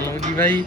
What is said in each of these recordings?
ਲਓ ਜੀ ਬਾਈ।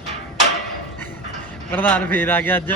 ਪ੍ਰਧਾਨ ਫੇਰ ਆ ਗਿਆ ਅੱਜ।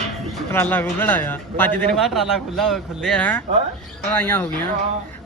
ਟਰਾਲਾ ਖੋਲਣ ਆਇਆ। ਪੰਜ ਦਿਨ ਬਾਅਦ ਟਰਾਲਾ ਖੁੱਲਾ ਖੁੱਲਿਆ ਹੈ। ਪੜਾਈਆਂ ਹੋ ਗਈਆਂ।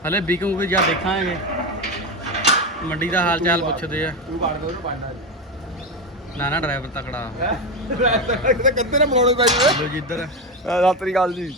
ਹਲੇ ਵਿਕੂਗੇ ਜਾਂ ਦੇਖਾਂਗੇ। ਮੰਡੀ ਦਾ ਹਾਲ ਚਾਲ ਪੁੱਛਦੇ ਆ। ਨਾ ਨਾ ਡਰਾਈਵਰ ਤਕੜਾ ਕਿਤੇ ਕਿੱਥੇ ਨਾ ਬਣਾਉਣੇ ਪੈ ਲੋ ਜੀ ਇੱਧਰ। ਸਤਿ ਸ੍ਰੀ ਅਕਾਲ ਜੀ।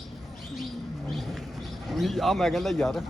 ਵੀ ਆ ਮੈਂ ਕਹਿੰਦਾ ਯਾਰ।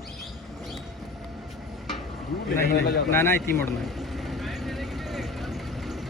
ਨਹੀਂ। ਨਾ ਨਾ ਇੱਥੇ ਹੀ ਮੁੜਨਾ।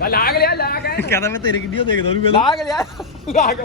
ਮੈਂ ਲਾਗ ਲਿਆ ਲਾਗ ਕਹਿੰਦਾ ਮੈਂ ਤੇਰੀ ਵੀਡੀਓ ਦੇਖਦਾ ਉਹਨੂੰ ਲਾਗ ਲਿਆ ਲਾਗ।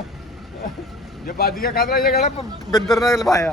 ਜੇ ਬਾਦੀਆਂ ਕਾਦਰਾ ਇਹ ਕਹਿੰਦਾ ਬਿੰਦਰ ਨੇ ਲਵਾਇਆ।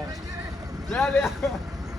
ਲੈ ਲਿਆ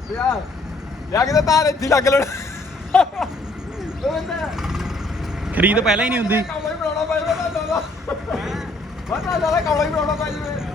ਲਿਆ। ਲਿਆ ਕਿਤੇ ਤਾਰ ਇੱਥੇ ਹੀ ਲੱਗ ਲੈਣ। ਖਰੀਦ ਪਹਿਲਾਂ ਹੀ ਨਹੀਂ ਹੁੰਦੀ। ਕਮਲਾ ਹੀ ਬਣਾਉਣਾ ਪੈ ਜਾਵੇ ਦਾਦਾ ਪਤਾ ਦਾਦਾ ਕਮਲਾ ਹੀ ਬਣਾਉਣਾ ਪੈ ਜਾਵੇ।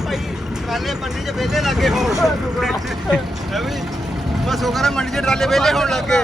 ਭਾਈ ਟਰਾਲੇ ਮੰਡੀ 'ਚ ਵਿਹਲੇ ਲੱਗੇ ਹੋਣ। ਹੈ ਵੀ? ਬਸ ਉਹ ਕਹਿੰਦਾ ਮੰਡੀ 'ਚ ਟਰਾਲੇ ਵਿਹਲੇ ਹੋਣ ਲੱਗੇ।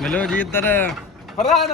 ਮਿਲੋ ਜੀ ਇੱਧਰ। ਫਰਹਾਨ।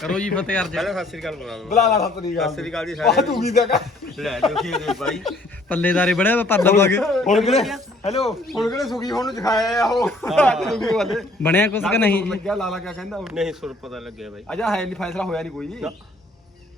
ਕਰੋ ਜੀ ਫਤਿਹ ਅਰਜ। ਸਤਿ ਸ੍ਰੀ ਅਕਾਲ ਬੁਲਾ ਬੁਲਾ ਲਾ ਸਤਿ ਸ੍ਰੀ ਅਕਾਲ। ਸਤਿ ਸ੍ਰੀ ਅਕਾਲ ਜੀ ਸਾਰਿਆਂ ਤੂੰ ਕੀ ਦੇਗਾ ਲੈ ਜੋ ਕੀ ਦੇ ਭਾਈ ਪੱਲੇਦਾਰੇ ਬੜਿਆ ਪਰ ਦਵਾਂਗੇ ਹੁਣ ਕਿਹੜੇ ਹੈਲੋ ਹੁਣ ਕਿਹੜੇ ਸੁਖੀ ਹੁਣ ਨੂੰ ਦਿਖਾਇਆ ਆ ਉਹ? ਅੱਜ ਸੁਖੀ ਵਾਲੇ। ਬਣਿਆ ਕੁਛ ਕਿ ਨਹੀਂ? ਲੱਗਿਆ ਲਾਲਾ ਕਿਆ ਕਹਿੰਦਾ ਨਹੀਂ ਸੁਰ ਪਤਾ ਲੱਗਿਆ ਭਾਈ ਅਜਾ ਹੈ ਨਹੀਂ ਫੈਸਲਾ ਹੋਇਆ ਨਹੀਂ ਕੋਈ।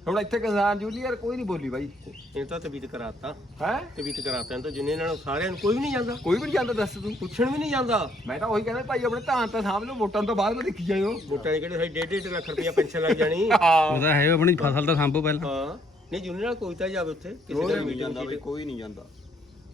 ਹੁਣ ਇੱਥੇ ਕਿਸਾਨ ਜੂਨੀਅਰ ਕੋਈ ਨਹੀਂ ਬੋਲੀ ਬਾਈ। ਇਹ ਤਾਂ ਤਬੀਤ ਕਰਾਤਾ। ਹੈ? ਤਬੀਤ ਕਰਾਤਾ ਇਹਨਾਂ ਤਾਂ ਜਿੰਨੇ ਨਾਲ ਸਾਰਿਆਂ ਨੂੰ ਕੋਈ ਵੀ ਨਹੀਂ ਜਾਂਦਾ। ਕੋਈ ਵੀ ਨਹੀਂ ਜਾਂਦਾ ਦੱਸ ਤੂੰ। ਪੁੱਛਣ ਵੀ ਨਹੀਂ ਜਾਂਦਾ। ਮੈਂ ਤਾਂ ਉਹੀ ਕਹਿੰਦਾ ਭਾਈ ਆਪਣੇ ਧਾਨ ਤਾਂ ਸਾਂਭ ਲਓ ਵੋਟਾਂ ਤੋਂ ਬਾਅਦ ਮੈਂ ਦੇਖੀ ਜਾਇਓ। ਵੋਟਾਂ ਦੇ ਕਿਹੜੇ ਸਾਡੀ ਡੇਢ ਡੇਢ ਲੱਖ ਰੁਪਇਆ ਪੈਨਸ਼ਨ ਲੱਗ ਜਾਣੀ। ਉਹਦਾ ਹੈ ਆਪਣੀ ਫਸਲ ਤਾਂ ਸੰਭੋ ਪਹਿਲਾਂ। ਹਾਂ। ਨਹੀਂ ਜੁਨੇ ਨਾਲ ਕੋਈ ਤਾਂ ਜਾਵੇ ਉੱਥੇ ਕਿਸੇ ਦਾ ਨਹੀਂ ਜਾਂਦਾ ਭਾਈ ਕੋਈ ਨਹੀਂ ਜਾਂਦਾ।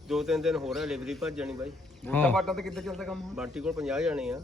ਦੋ ਤਿੰਨ ਦਿਨ ਹੋ ਰਿਹਾ ਲੇਬਰੀ ਭੱਜ ਜਾਣੀ ਬਾਈ। ਵੋਟਾਂ ਵਾਟਾਂ ਤੇ ਕਿੱਥੇ ਚੱਲਦਾ ਕੰਮ ਬਾਂਟੀ ਕੋਲ 50 ਜਾਣੇ ਆ।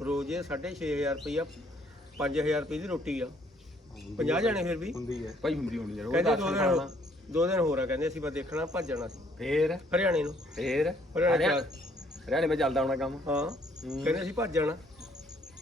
ਰੋਜ਼ ਇਹ 6500 ਰੁਪਇਆ 5000 ਰੁਪਏ ਦੀ ਰੋਟੀ ਆ। 50 ਜਾਣੇ ਫਿਰ ਵੀ? ਹੁੰਦੀ ਹੈ। ਭਾਈ ਹੁੰਦੀ ਹੋਣੀ ਯਾਰ ਕਹਿੰਦੇ ਦੋ ਦਿਨ ਦੋ ਦਿਨ ਹੋਰ ਆ ਕਹਿੰਦੇ ਅਸੀਂ ਬਸ ਦੇਖਣਾ ਭੱਜ ਜਾਣਾ ਸੀ ਫੇਰ? ਹਰਿਆਣੇ ਨੂੰ। ਫੇਰ? ਹਰਿਆਣੇ ਮੈਂ ਚੱਲਦਾ ਹੋਣਾ ਕੰਮ। ਹਾਂ। ਕਹਿੰਦੇ ਅਸੀਂ ਭੱਜ ਜਾਣਾ।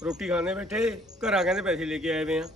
ਰੋਟੀ ਖਾਣੇ ਬੈਠੇ ਘਰਾਂ ਕਹਿੰਦੇ ਪੈਸੇ ਲੈ ਕੇ ਆਏ ਵੇ ਆ।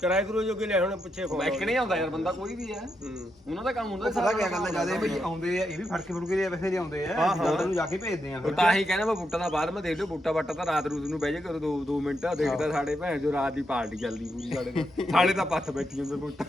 ਕਿਰਾਏ ਕਰੋ ਜੋਗੇ ਲੈ ਹੁਣ ਪਿੱਛੇ ਫੋਨ ਕਿਹਨੇ ਆਉਂਦਾ ਯਾਰ ਬੰਦਾ ਕੋਈ ਵੀ ਹੈ। ਹੂੰ। ਉਹਨਾਂ ਦਾ ਕੰਮ ਹੁੰਦਾ ਪਤਾ ਕਿਆ ਗੱਲ ਜ਼ਿਆਦਾ ਵੀ ਆਉਂਦੇ ਆ ਇਹ ਵੀ ਫੜ ਕੇ ਫੜ ਕੇ ਵੈਸੇ ਲਿਆਉਂਦੇ ਆ। ਉਹਨਾਂ ਨੂੰ ਜਾ ਕੇ ਭੇਜਦੇ ਆ ਤਾਂ ਹੀ ਕਹਿੰਦਾ ਮੈਂ ਬੂਟਾ ਦਾ ਬਾਅਦ ਮੈਂ ਦੇਖ ਲਿਓ ਬੂਟਾ ਬਾਟਾ ਤਾਂ ਰਾਤ ਰੂਤ ਨੂੰ ਬਹਿ ਜਾ ਕਰੋ ਦੋ ਦੋ ਮਿੰਟ ਦੇਖਦਾ ਸਾਡੇ ਭੈਣ ਜੋ ਰਾਤ ਦੀ ਪਾਰਟੀ ਚੱਲਦੀ ਪੂਰੀ ਸਾਡੇ ਕੋਲ। ਸਾਡੇ ਤਾਂ ਪੱਥ ਬੈਠੀ ਹੁੰਦੇ ਬੂਟਾ।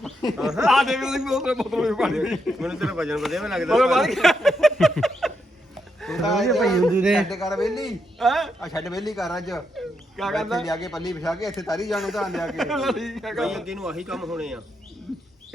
ਆ ਦੇਖ ਉਹਦੀ ਬੋਤਲ ਬੋਤਲ ਵੀ ਪਾਣੀ ਦੀ ਮੈਨੂੰ ਤੇਰਾ ਵਜਨ ਵਧਿਆ ਮੈਂ ਲੱਗਦਾ ਪਾਣੀ ਭਾਈ ਹੁੰਦੀ ਨੇ। ਛੱਡ ਕਰ ਵੇਲੀ ਹੈ? ਆ ਛੱਡ ਵੇਲੀ ਕਰ ਅੱਜ। ਕਿਆ ਕਰਦਾ? ਲਿਆ ਕੇ ਪੱਲੀ ਵਿਛਾ ਕੇ ਇੱਥੇ ਤਾਰੀ ਜਾਣੋ ਤਾਂ ਲਿਆ ਕੇ। ਠੀਕ ਬਈ ਅੱਗੇ ਨੂੰ ਆਹੀ ਕੰਮ ਹੋਣੇ ਆ।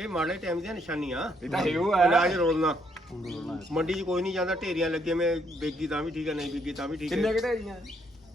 ਇਹ ਮਾੜੇ ਟਾਈਮ ਦੀਆਂ ਨਿਸ਼ਾਨੀਆਂ। ਇਹ ਤਾਂ ਹੈ ਉਹ ਹੈ। ਇਲਾਜ ਰੋਲਣਾ। ਮੰਡੀ 'ਚ ਕੋਈ ਨਹੀਂ ਜਾਂਦਾ ਢੇਰੀਆਂ ਲੱਗੇ ਮੈਂ ਬੇਗੀ ਤਾਂ ਵੀ ਠੀਕ ਹੈ ਨਹੀਂ ਬੇਗੀ ਤਾਂ ਵੀ ਠੀਕ ਕਿੰਨੇ ਕਿਹੜੇ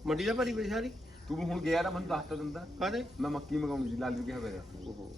ਮੰਡੀ ਦਾ ਭਰੀ ਬੜੀ ਸਾਰੀ। ਤੂੰ ਹੁਣ ਗਿਆ ਤਾਂ ਮੈਨੂੰ ਦੱਸ ਤਾਂ ਦਿੰਦਾ। ਕਾਹਦੇ? ਮੈਂ ਮੱਕੀ ਮਗਾਉਣੀ ਸੀ ਲਾਲੂ ਕਿਹਾ ਹੋਇਆ।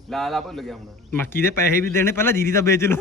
ਲਾਲ ਆ ਭੁੱਲ ਗਿਆ ਹੁਣ। ਮੱਕੀ ਦੇ ਪੈਸੇ ਵੀ ਦੇਣੇ ਪਹਿਲਾਂ ਜੀਰੀ ਦਾ ਵੇਚ ਲਓ।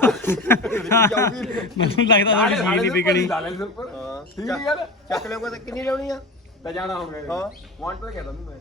ਮੈਨੂੰ ਲੱਗਦਾ ਤੁਹਾਡੀ ਜੀਰੀ ਨਹੀਂ ਵਿਕਣੀ। ਲਾਲੇ ਦੇ ਉੱਪਰ ਹਾਂ। ਠੀਕ ਹੈ ਯਾਰ ਚੱਕ ਲਿਆਉਂਗਾ ਤਾਂ ਕਿੰਨੀ ਲਿਆਉਣੀ ਆ? ਤਾਂ ਜਾਣਾ ਹੁਣ ਹਾਂ। ਪੁਆਇੰਟ ਤਾਂ ਕਹਿ ਦੂੰ ਮੈਂ।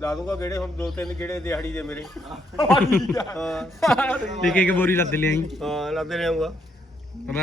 ਲਾ ਦੂੰਗਾ ਗੇੜੇ ਹੁਣ ਦੋ ਤਿੰਨ ਗੇੜੇ ਦਿਹਾੜੀ ਦੇ ਮੇਰੇ। ਹਾਂ। ਇੱਕ ਇੱਕ ਬੋਰੀ ਲੱਦ ਲਿਆਈ। ਹਾਂ ਲੱਦੇ ਲਿਆਉਂਗਾ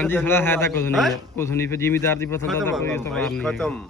ਜੀ ਥੋੜਾ ਹੈ ਤਾਂ ਕੁਝ ਨਹੀਂ ਕੁਝ ਨਹੀਂ ਫਿਰ ਜ਼ਿਮੀਦਾਰ ਦੀ ਫਸਲ ਦਾ ਖਤਮ ਕੋਈ ਇਤਬਾਰ ਭਾਈ ਨਹੀਂ। ਖਤਮ।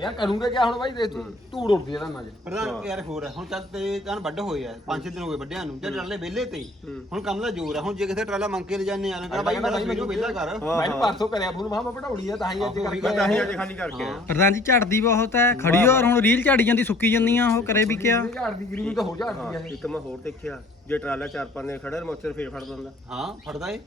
ਯਾਰ ਕਰੂੰਗੇ ਕਿਆ ਹੁਣ ਬਾਈ ਦੇਖ ਤੂੰ ਧੂੜ ਉੱਡਦੀ ਆ ਤਾਂ ਅੱਜ ਪ੍ਰਧਾਨ ਯਾਰ ਹੋਰ ਹੈ ਹੁਣ ਚੱਲ ਤੇ ਤਾਂ ਵੱਡ ਹੋਏ ਆ ਪੰਜ ਛੇ ਦਿਨ ਹੋ ਗਏ ਵੱਡਿਆਂ ਨੂੰ ਤੇ ਟਰਾਲੇ ਵਿਹਲੇ ਤੇ ਹੀ। ਹੁਣ ਕੰਮ ਦਾ ਜ਼ੋਰ ਆ ਹੁਣ ਜੇ ਕਿਤੇ ਟਰਾਲਾ ਮੰਗ ਕੇ ਲੈ ਜਾਂਦੇ ਆ ਨਾ ਬਾਈ ਮੈਂ ਮੈਨੂੰ ਵਿਹਲਾ ਕਰ। ਮੈਨੂੰ ਪਰਸੋਂ ਕਰਿਆ ਫੋਨ ਮੈਂ ਪੜਾਉਣੀ ਆ ਤਾਂ ਹੀ ਅੱਜ ਕਰਕੇ ਮੈਂ ਤਾਂ ਹੀ ਅੱਜ ਖਾਲੀ ਕਰਕੇ। ਆਇਆ ਪ੍ਰਧਾਨ ਜੀ ਝੜਦੀ ਬਹੁਤ ਹੈ ਖੜੀ ਔਰ ਹੁਣ ਰੀਲ ਝਾੜੀ ਜਾਂਦੀ ਸੁੱਕੀ ਜਾਂਦੀਆਂ ਉਹ ਕਰੇ ਵੀ ਕਿਆ ਝਾੜ ਦੀ ਗਰੀਬੀ ਤਾਂ ਹੋ ਜਾਂਦੀ ਆ। ਹਾਂ, ਇੱਕ ਮੈਂ ਹੋਰ ਦੇਖਿਆ ਜੇ ਟਰਾਲਾ ਚਾਰ ਪੰਜ ਦਿਨ ਖੜਾ ਮੋਚਰ ਫੇਰ ਫੜ ਦਿੰਦਾ। ਹਾਂ ਫੜਦਾ ਏ?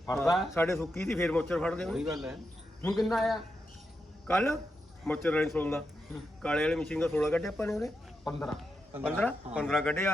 ਫੜਦਾ। ਸਾਡੇ ਸੁੱਕੀ ਦੀ ਫੇਰ ਮੋਚਰ ਫੜਦੇ ਉਹੀ ਗੱਲ ਹੈ। ਹੁਣ ਕਿੰਨਾ ਆਇਆ? ਕੱਲ ਮੋਚਰ ਵਾਲੀ ਸੁਣਦਾ ਕਾਲੇ ਵਾਲੀ ਮਸ਼ੀਨ ਦਾ 16 ਕੱਢਿਆ ਆਪਾਂ ਨੇ ਉਹਨੇ 15 15 15 ਕੱਢਿਆ।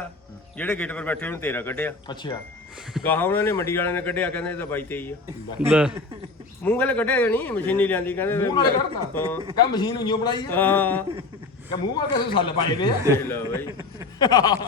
ਜਿਹੜੇ ਗੇਟ 'ਤੇ ਬੈਠੇ ਉਹਨੇ 13 ਕੱਢਿਆ। ਅੱਛਾ। ਗਾਹਾਂ ਉਹਨਾਂ ਨੇ ਮੰਡੀ ਵਾਲਿਆਂ ਨੇ ਕੱਢਿਆ ਕਹਿੰਦੇ ਇਹ ਤਾਂ 22 23 ਆ। ਲੈ। ਮੂੰਹ ਗੱਲ ਕੱਢਿਆ ਨਹੀਂ? ਮਸ਼ੀਨੀ ਲਿਆਂਦੀ ਕਹਿੰਦੇ ਮੂੰਹ ਨਾਲ ਕੱਢਦਾ ਕਾ ਮਸ਼ੀਨ ਉਈਓ ਬਣਾਈ ਆ? ਹਾਂ। ਕਾ ਮੂੰਹ ਵਾਲ ਕਿਸੇ ਸੱਲ ਪਾਏ ਨੇ ਆ? ਦੇਖ ਲਓ ਬਾਈ।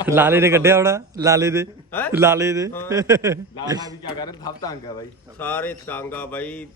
ਲਾਲੇ ਦੇ ਕੱਢਿਆ ਹੋਣਾ ਲਾਲੇ ਦੇ। ਹੈਂ? ਲਾਲੇ ਦੇ। ਲਾਣਾ ਵੀ ਕੀ ਕਰੇ ਸਭ ਤੰਗ ਆ ਬਾਈ। ਸਾਰੇ ਤੰਗਾ ਬਾਈ।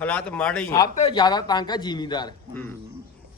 ਹਾਲਾਤ ਮਾੜੇ ਹੀ ਆ। ਸਭ ਤੋਂ ਜ਼ਿਆਦਾ ਤੰਗ ਆ ਜ਼ਿਮੀਂਦਾਰ।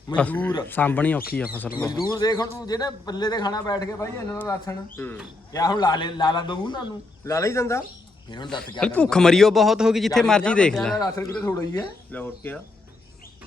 ਮਜ਼ਦੂਰ। ਸਾਂਭਣੀ ਔਖੀ ਆ ਫਸਲ ਬਹੁਤ ਮਜ਼ਦੂਰ ਦੇਖ ਹੁਣ ਤੂੰ ਜਿਹੜੇ ਪੱਲੇ ਤੇ ਖਾਣਾ ਬੈਠ ਕੇ ਬਾਈ ਇਹਨਾਂ ਦਾ ਰਾਸ਼ਨ। ਹੂੰ। ਕਿਆ ਹੁਣ ਲਾ ਲੈ ਲਾਲਾ ਦਊ ਨਾ ਨੂੰ। ਲਾਲਾ ਹੀ ਦੰਦਾ? ਇਹ ਹੁਣ ਦੱਸ ਭਾਈ ਭੁੱਖ ਮਰੀਓ ਬਹੁਤ ਹੋ ਗਈ ਜਿੱਥੇ ਮਰਜ਼ੀ ਦੇਖ ਲੈ। ਰਾਸ਼ਨ ਕਿਤੇ ਥੋੜਾ ਹੀ ਹੈ। ਲਾਹੌਰ ਕਿਆ?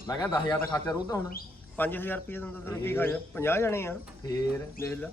ਮੈਂ ਕਹਿੰਦਾ 10000 ਦਾ ਖਰਚਾ ਰੋਦਾ ਹੁਣ। 5000 ਰੁਪਏ ਦਿੰਦਾ ਤੇ ਰੋਟੀ ਖਾ ਜਾ। 50 ਜਣੇ ਆ। ਫੇਰ। ਦੇਖ ਲੈ।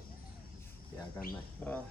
ਕਿਆ ਕਰਨਾ। ਹੈ ਹਾਂ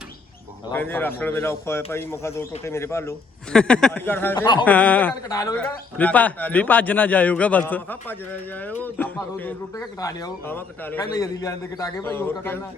ਕਹਿੰਦੇ ਰਾਸ਼ਨ ਵੇਲਾ ਔਖਾ ਹੋਇਆ ਭਾਈ ਮਖਾ ਦੋ ਟੋਟੇ ਮੇਰੇ ਭਾਲੋ। ਅੱਜ ਕਰ ਸਕਦੇ ਗੱਲ ਕਟਾ ਲਓ ਇਹਦਾ ਵੀ ਭਾ ਵੀ ਭੱਜ ਨਾ ਜਾਇਓਗਾ ਬਸ। ਮਖਾ ਭੱਜ ਰਿਹਾ ਜਾਇਓ। ਦੋ ਆਪਾਂ ਦੋ ਦੋ ਟੁੱਟੇ ਕੇ ਕਟਾ ਲਿਆਓ ਆਵਾ ਕਟਾ ਲਿਓ ਕਹਿੰਦੇ ਜਦੀ ਲਿਆਂਦੇ ਕਟਾ ਕੇ ਭਾਈ ਹੋਰ ਕਾ ਕਰਨਾ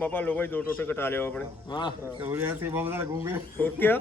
ਮਾ ਭਾਲੋ ਭਾਈ ਦੋ ਟੋਟੇ ਕਟਾ ਲਿਓ ਆਪਣੇ। ਹਾਂ ਉਹਦੇ ਸੇਵਾ ਬਦਲ ਲੱਗੂਗੇ। ਹੋਰ ਕਿਆ?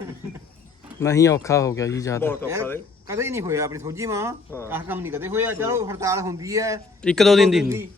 ਨਹੀਂ ਔਖਾ ਹੋ ਗਿਆ ਜੀ ਜ਼ਿਆਦਾ। ਬਹੁਤ ਔਖਾ ਬਈ ਕਦੇ ਹੀ ਨਹੀਂ ਹੋਇਆ ਆਪਣੀ ਸੋਝੀ ਮਾਂ। ਆਹ ਕੰਮ ਨਹੀਂ ਕਦੇ ਹੋਇਆ ਚਲੋ ਹੜਤਾਲ ਹੁੰਦੀ ਹੈ। ਇੱਕ ਦੋ ਦਿਨ ਦੀ। ਹੁੰਦੀ।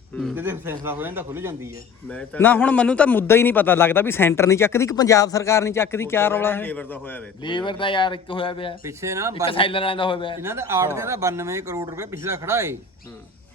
ਜਦੋਂ ਫੈਸਲਾ ਹੋ ਜਾਂਦਾ ਖੁੱਲ ਜਾਂਦੀ ਹੈ। ਮੈਂ ਤਾਂ ਨਾ ਹੁਣ ਮੈਨੂੰ ਤਾਂ ਮੁੱਦਾ ਹੀ ਨਹੀਂ ਪਤਾ ਲੱਗਦਾ ਵੀ ਸੈਂਟਰ ਨਹੀਂ ਚੱਕਦੀ ਕਿ ਪੰਜਾਬ ਸਰਕਾਰ ਨਹੀਂ ਚੱਕਦੀ ਕਿਆ ਰੌਲਾ ਹੈ। ਲੇਬਰ ਦਾ ਹੋਇਆ ਵੇ। ਲੀਵਰ ਦਾ ਯਾਰ ਇੱਕ ਹੋਇਆ ਪਿਆ। ਪਿੱਛੇ ਨਾ ਇੱਕ ਸੈਲਰ ਵਾਲਿਆਂ ਦਾ ਹੋਇਆ ਪਿਆ। ਇਹਨਾਂ ਦਾ ਆੜ ਦੇ ਦਾ 92 ਕਰੋੜ ਰੁਪਏ ਪਿਛਲਾ ਖੜਾ ਏ।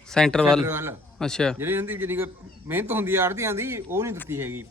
ਸੈਂਟਰ ਵੱਲ। ਸੈਂਟਰ ਵੱਲ। ਅੱਛਾ। ਜਿਹੜੀ ਇਹਦੀ ਜਿਹੜੀ ਕੋਈ ਮਿਹਨਤ ਹੁੰਦੀ ਆ ਆੜਤੀਆਂ ਦੀ ਉਹ ਨਹੀਂ ਦਿੱਤੀ ਹੈਗੀ।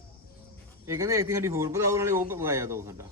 ਇਹ ਕਹਿੰਦੇ ਇੱਥੇ ਸਾਡੀ ਹੋਰ ਵਧਾਓ ਨਾਲੇ ਉਹ ਮੰਗਾਇਆ ਦੋ ਸਾਡਾ।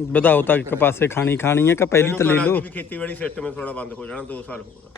ਵਧਾਓ ਤਾਂ ਇੱਕ ਪਾਸੇ ਖਾਣੀ ਖਾਣੀ ਹੈ ਕਿ ਪਹਿਲੀ ਤਾਂ ਲੈ ਲਓ। ਵੀ ਖੇਤੀਬਾੜੀ ਸਿਸਟਮ ਥੋੜਾ ਬੰਦ ਹੋ ਜਾਣਾ 2 ਸਾਲ ਹੋਰ।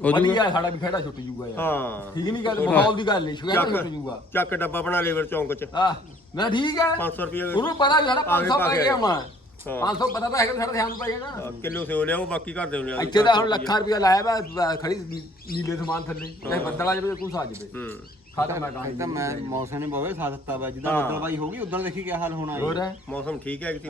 ਹੋ ਜੂਗਾ ਵਧੀਆ ਸਾਡਾ ਵੀ ਖੇੜਾ ਛੁੱਟ ਜੂਗਾ ਯਾਰ। ਹਾਂ। ਠੀਕ ਨਹੀਂ ਗੱਲ ਮਾਹੌਲ ਦੀ ਗੱਲ ਨਹੀਂ ਸ਼ੁਗਰ ਛੁੱਟ ਜੂਗਾ ਚੱਕ ਡੱਬਾ ਬਣਾ ਲੇਬਰ ਚੌਂਕ ਚ। ਆ ਨਾ ਠੀਕ ਹੈ। 500 ਰੁਪਏ ਉਹਨੂੰ ਪਤਾ ਵੀ ਸਾਡਾ 500 ਪੈ ਗਿਆ ਹੁਣ। ਹਾਂ। 500 ਪਤਾ ਤਾਂ ਹੈਗਾ ਵੀ ਸਾਡਾ ਧਿਆਨ ਨੂੰ ਪੈ ਗਿਆ ਨਾ। ਕਿਲੋ ਸੇ ਲਿਆਓ ਬਾਕੀ ਘਰ ਦੇ ਲਿਆਓ। ਇੱਥੇ ਤਾਂ ਹੁਣ ਲੱਖਾਂ ਰੁਪਇਆ ਲਾਇਆ ਵਾ ਖੜੀ ਨੀਲੇ ਸਮਾਨ ਥੱਲੇ। ਚਾਹੇ ਬੱਦਲਾ ਜਵੇ ਕੋਈ ਸਾ ਜਵੇ ਹੂੰ। ਮੈਂ ਤਾਂ ਮੈਂ ਮੌਸਮ ਨੇ ਬਹੁਤ ਸਾਥ ਦਿੱਤਾ ਵਾ ਜਿੱਦਾਂ ਬੱਦਲਬਾਈ ਹੋ ਗਈ ਉਦੋਂ ਦੇਖੀ ਕੀ ਹਾਲ ਹੋਣਾ ਹੋਰ ਮੌਸਮ ਠੀਕ ਹੈ ਕਿ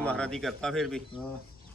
ਮਹਾਰਾਜ ਦੀ ਕਰਤਾ ਫਿਰ ਵੀ।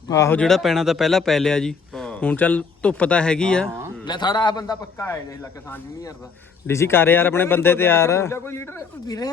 ਆਹੋ ਜਿਹੜਾ ਪੈਣਾ ਤਾਂ ਪਹਿਲਾਂ ਪੈ ਲਿਆ ਜੀ। ਹੁਣ ਚੱਲ ਧੁੱਪ ਤਾਂ ਹੈਗੀ ਆ। ਲੈ ਸਾਡਾ ਆ ਬੰਦਾ ਪੱਕਾ ਹੈ ਇਹ ਲੱਕ ਸਾਂਝ ਨਹੀਂ ਯਾਰਦਾ ਡੀਸੀ ਕਰ ਯਾਰ ਆਪਣੇ ਬੰਦੇ ਤੇ ਯਾਰ ਕੋਈ ਲੀਡਰ ਵੀਰੇ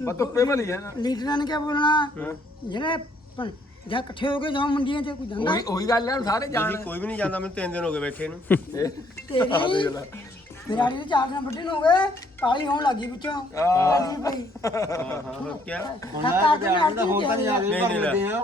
ਬਸ ਧੁੱਪੇ ਭਲੀ ਹੈ ਨਾ। ਲੀਡਰਾਂ ਨੇ ਕੀ ਬੋਲਣਾ? ਜਿਹੜੇ ਜਾਂ ਇਕੱਠੇ ਹੋ ਕੇ ਜਾਓ ਮੰਡੀਆਂ 'ਚ ਕੋਈ ਧੰਦਾ ਉਹੀ ਉਹੀ ਗੱਲ ਹੈ ਸਾਰੇ ਜਾਣ। ਕੋਈ ਵੀ ਨਹੀਂ ਜਾਂਦਾ ਮੈਨੂੰ ਤਿੰਨ ਦਿਨ ਹੋ ਗਏ ਬੈਠੇ ਨੂੰ। ਤੇਰੀ ਬਿਰਾੜੀ ਦੇ ਚਾਰ ਦਿਨ ਨੂੰ ਹੋ ਗਏ ਕਾਲੀ ਹੋਣ ਲੱਗੀ ਵਿੱਚੋਂ। ਕਾਲੀ ਪਈ ਹਾਂ ਹਾਂ ਕੀ ਹੁਣ ਦਾ ਹੁਣ ਤਾਂ ਨਹੀਂ ਆ ਗਏ ਨਹੀਂ, ਭਰਦੇ ਆ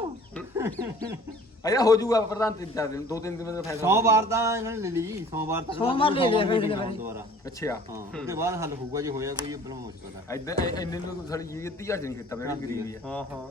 ਅਜਾ ਹੋ ਜਾਊਗਾ ਪ੍ਰਧਾਨ ਤਿੰਨ ਚਾਰ ਦਿਨ ਦੋ ਤਿੰਨ ਦਿਨ ਦਾ ਫੈਸਲਾ ਸੋਮਵਾਰ ਤਾਂ ਇਹਨਾਂ ਨੇ ਲੈ ਲਈ ਸੋਮਵਾਰ ਤੱਕ ਸੋਮਵਾਰ ਲੈ ਲਿਆ ਬਾਰੇ। ਦੁਬਾਰਾ ਅੱਛਾ। ਹਾਂ ਉਹਦੇ ਬਾਅਦ ਹੱਲ ਹੋਊਗਾ ਜੇ ਹੋਇਆ ਕੋਈ ਹੋ ਸਕਦਾ ਇੱਧਰ ਇਹ- ਇੰਨੇ ਨੂੰ ਸਾਡੀ ਜੀ ਅੱਧੀ ਹਜ਼ਾਰ ਨਹੀਂ ਕੀਤਾ ਮੇਰੀ ਗਰੀਬੀ ਆ। ਹਾਂ ਹਾਂ।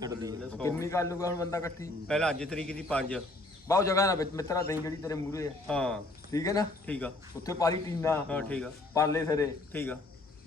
ਛੱਡ ਦੀ ਕਿੰਨੀ ਗੱਲ ਲੂਗਾ ਹੁਣ ਬੰਦਾ ਇਕੱਠੀ? ਪਹਿਲਾਂ ਅੱਜ ਤਰੀਕ ਦੀ 5 ਬਹੁਤ ਜਗ੍ਹਾ ਨਾ ਵਿੱਚ ਮਿੱਤਰਾ ਦਈ ਜਿਹੜੀ ਤੇਰੇ ਮੂਹਰੇ ਆ। ਹਾਂ। ਠੀਕ ਹੈ ਨਾ? ਠੀਕ ਆ। ਉੱਥੇ ਪਾਲੀ ਟੀਨਾ ਹਾਂ ਠੀਕ ਆ। ਪਾਲੇ ਸਰੇ। ਠੀਕ ਆ।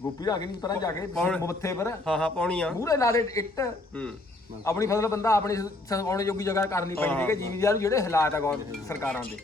ਗੋਪੀ ਆ ਕੇ ਨਹੀਂ ਪਰਾਂ ਜਾ ਕੇ? ਮੱਥੇ ਪਰ? ਹਾਂ ਹਾਂ ਪਾਉਣੀ ਆ। ਮੂਹਰੇ ਲਾ ਦੇ ਇੱਟ। ਹੂੰ। ਆਪਣੀ ਫਸਲ ਬੰਦਾ ਆਪਣੀ ਸਵਾਉਣੇ ਜੋਗੀ ਜਗ੍ਹਾ ਕਰਨੀ ਪੈਣੀ ਠੀਕ ਹੈ? ਜ਼ਿਮੀਦਾਰ ਨੂੰ ਜਿਹੜੇ ਹਾਲਾਤ ਆ ਗੌਰ ਸਰਕਾਰਾਂ ਦੇ।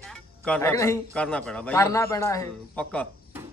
ਕਰਨਾ ਹੈ ਕਿ ਨਹੀਂ? ਕਰਨਾ ਪੈਣਾ ਬਾਈ। ਕਰਨਾ ਪੈਣਾ ਇਹ। ਪੱਕਾ।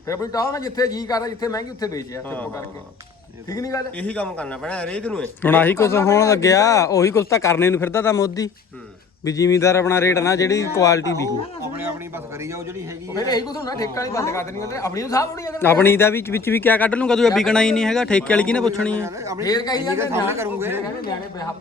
ਫਿਰ ਆਪਣੀ ਟਾਉ ਨਾ ਜਿੱਥੇ ਜੀ ਕਰਦਾ ਜਿੱਥੇ ਮਹਿੰਗੀ ਉੱਥੇ ਵੇਚਿਆ ਚੁੱਪ ਕਰਕੇ। ਠੀਕ ਨਹੀਂ ਗੱਲ? ਇਹੀ ਕੰਮ ਕਰਨਾ ਪੈਣਾ ਹਰੇਕ ਨੂੰ ਇਹ। ਹੁਣ ਆਹੀ ਕੁਝ ਹੋਣ ਲੱਗਿਆ ਉਹੀ ਕੁਝ ਤਾਂ ਕਰਨੇ ਨੂੰ ਫਿਰਦਾ ਤਾਂ ਮੋਦੀ। ਹੂੰ। ਵੀ ਜ਼ਿਮੀਦਾਰ ਆਪਣਾ ਰੇਟ ਨਾ ਜਿਹੜੀ ਕੁਆਲਿਟੀ ਵਿਕੂ ਆਪਣੇ ਆਪਣੀ ਬਸ ਕਰੀ ਜਾਓ ਜਿਹੜੀ ਹੈਗੀ ਫਿਰ ਇਹੀ ਕੁਝ ਹੋਣਾ ਠੇਕਾ ਨਹੀਂ ਬੰਦ ਕਰ ਦੇਣੀ ਉਹਨੇ ਆਪਣੀ ਨੂੰ ਸਾਹ ਹੋਣੀ ਅਗਰ ਆਪਣੀ ਦਾ ਵਿੱਚ ਵਿੱਚ ਵੀ ਕਿਆ ਕੱਢ ਲੂੰਗਾ ਤੂੰ ਇਹ ਵਿਕਣਾ ਹੀ ਨਹੀਂ ਹੈਗਾ ਠੇਕੇ ਵਾਲੀ ਕਿਹਨੇ ਪੁੱਛਣੀ ਹੈ ਫੇਰ ਕਹੀ ਜਾਂਦੇ ਨਿਆਣੇ ਕਰੂਗੇ। ਨਿਆਣੇ ਬਿਹਾ-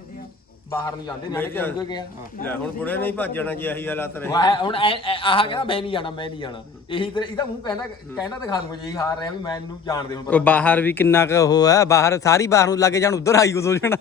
ਬਾਹਰ ਨੂੰ ਜਾਂਦੇ ਨਿਆਣੇ ਕਰੂਗੇ ਗਿਆ ਲੈ ਹੁਣ ਬੁੜੇ ਨਹੀਂ ਭੱਜਣਾ ਜੇ ਇਹੀ ਹਾਲਾਤ ਰਹੇ। ਵਾਹ ਹੁਣ ਆਹ ਕਹਿੰਦਾ ਮੈਂ ਨਹੀਂ ਜਾਣਾ ਮੈਂ ਨਹੀਂ ਜਾਣਾ। ਇਹੀ ਤੇ ਇਹਦਾ ਮੂੰਹ ਕਹਿੰਦਾ ਕਹਿੰਦਾ ਦਿਖਾ ਦੂੰਗਾ ਜੀ ਹਾਰ ਰਿਹਾ ਵੀ ਮੈਂ ਇਹਨੂੰ ਜਾਣਦੇ ਹੁਣ ਉਹ ਬਾਹਰ ਵੀ ਕਿੰਨਾ ਕੁ ਉਹ ਹੈ ਬਾਹਰ ਸਾਰੀ ਬਾਹਰ ਨੂੰ ਲੱਗੇ ਜਾਣ ਉਧਰ ਆਈ ਕੁਝ ਹੋ ਜਾਣਾ।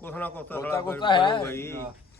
ਕੁਛ ਨਾ ਕੁਛ ਤਾਂ ਕੋਤਾ ਰੌਲਾ ਕੋਤਾ ਹੈ। ਹੀ।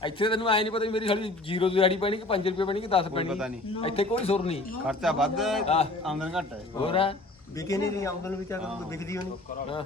ਇੱਥੇ ਤੈਨੂੰ ਐ ਨਹੀਂ ਪਤਾ ਵੀ ਮੇਰੀ ਜ਼ੀਰੋ ਦੀ ਦਿਹਾੜੀ ਪੈਣੀ ਕਿ 5 ਰੁਪਏ ਪੈਣੀ ਕਿ 10 ਪੈਣੀ। ਪਤਾ ਨਹੀਂ। ਇੱਥੇ ਕੋਈ ਸੁਰ ਨਹੀਂ। ਖਰਚਾ ਵੱਧ ਆਮਦਨ ਘੱਟ ਹੈ। ਹੋਰ ਹੈ? ਵਿਕੇ ਨਹੀਂ ਰਹੀ ਆਮਦਨ ਵੀ ਚੱਲ ਵਿਕਦੀ ਹੋਣੀ। ਹਾਂ।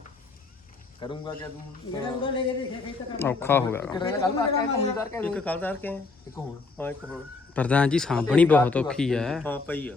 ਕਰੂੰਗਾ ਕਿ ਤੂੰ? ਕੇ ਕਰ ਔਖਾ ਹੋ ਗਿਆ। ਕਿਹੜਾ ਗੱਲ ਬਾਤ ਕਹਿ ਕਮੀਦਾਰ ਕਹਿ ਇੱਕ ਕੱਲ ਦਾ ਕੇ ਇੱਕ ਹੁਣ ਹਾਂ ਇੱਕ ਹੁਣ ਪ੍ਰਧਾਨ ਜੀ ਸਾਂਭਣੀ ਬਹੁਤ ਔਖੀ ਹੈ। ਹਾਂ ਪਈ ਆ।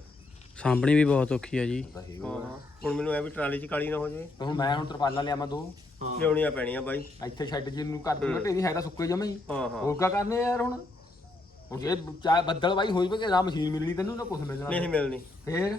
ਸਾਂਭਣੀ ਵੀ ਬਹੁਤ ਔਖੀ ਹੈ ਜੀ। ਹਾਂ ਹੁਣ ਮੈਨੂੰ ਐ ਵੀ ਟਰਾਲੀ 'ਚ ਕਾਲੀ ਨਾ ਹੋ ਜਾਵੇ। ਹੁਣ ਮੈਂ ਹੁਣ ਤਰਪਾਲਾਂ ਲਿਆਵਾਂ ਦੋ। ਲਿਆਉਣੀਆਂ ਪੈਣੀਆਂ ਬਾਈ। ਇੱਥੇ ਛੱਡ ਜੀ ਨੂੰ ਕਰ ਦੂੰਗਾ ਢੇਰੀ ਹੈਗਾ ਸੁੱਕੇ ਜਮਾ ਹੀ। ਹਾਂ ਹਾਂ। ਹੋਰ ਕਾ ਕਰਨੇ ਯਾਰ ਹੁਣ? ਹੁਣ ਜੇ ਚਾਹੇ ਬੱਦਲ ਬਾਈ ਹੋਈ ਪਏ ਕਿ ਨਾ ਮਸ਼ੀਨ ਮਿਲਣੀ ਤੈਨੂੰ ਨਾ ਕੁਝ ਮਿਲਣਾ। ਨਹੀਂ ਮਿਲਣੀ। ਫੇਰ?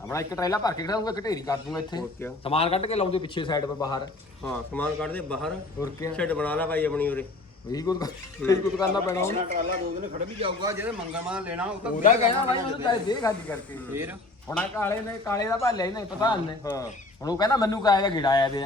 ਆਪਣਾ ਇੱਕ ਟਰੇਲਾ ਭਰ ਕੇ ਖੜਾਉਂਗਾ ਇੱਕ ਢੇਰੀ ਕਰ ਦੂੰਗਾ ਇੱਥੇ। ਹੋਰ ਕਿਆ। ਸਮਾਨ ਕੱਢ ਕੇ ਲਾਉਂਦੇ ਪਿੱਛੇ ਸਾਈਡ 'ਤੇ ਬਾਹਰ। ਹਾਂ ਸਮਾਨ ਕੱਢ ਦੇ ਬਾਹਰ। ਹੋਰ ਕੀ ਛੱਡ ਬਣਾ ਲੈ ਬਾਈ ਆਪਣੀ ਉਰੇ। ਇਹੀ ਕੁਝ ਇਹੀ ਕੁਝ ਕਰਨਾ ਪੈਣਾ ਹੁਣ। ਟਰਾਲਾ ਦੋ ਦਿਨ ਖੜ ਵੀ ਜਾਊਗਾ ਜਿਹਦੇ ਮੰਗਾ ਮਾਂ ਲੈਣਾ ਉਹ ਤਾਂ ਉਹਦਾ ਕਹਿਣਾ ਬਾਈ ਉਹਨੂੰ ਤਾਂ ਦੇ ਖਾਲੀ ਕਰਕੇ। ਫੇਰ? ਹੁਣ ਆਹ ਕਾਲੇ ਨੇ ਕਾਲੇ ਦਾ ਭਾਲਿਆ ਹੀ ਨਹੀਂ ਪ੍ਰਧਾਨ ਨੇ। ਹਾਂ। ਹੁਣ ਉਹ ਕਹਿੰਦਾ ਮੈਨੂੰ ਕਾਇਆ ਗੇੜਾ ਆਇਆ ਤੇ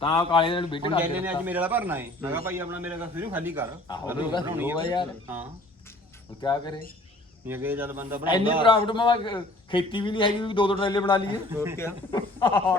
ਤਾਂ ਕਾਲੇ ਨੇ ਬੀਟ ਹੁਣ ਜੈਨੇ ਨੇ ਅੱਜ ਮੇਰੇ ਵਾਲਾ ਭਰਨਾ ਹੈ ਮੈਂ ਕਿਹਾ ਭਾਈ ਆਪਣਾ ਮੇਰੇ ਦਾ ਫਿਰ ਖਾਲੀ ਕਰ। ਆਹੋ ਹੋਊਗਾ ਯਾਰ। ਹਾਂ। ਹੁਣ ਕੀ ਕਰੇ? ਇਹ ਅਗੇ ਚੱਲ ਬੰਦਾ ਐਨੀ ਬਣਾਉਂਦਾ। ਪ੍ਰਾਫਿਟ ਮਾ ਖੇਤੀ ਵੀ ਨਹੀਂ ਹੈਗੀ ਵੀ ਦੋ ਦੋ ਟਰੇਲੇ ਬਣਾ ਲਈਏ। ਹੋਰ ਕੀ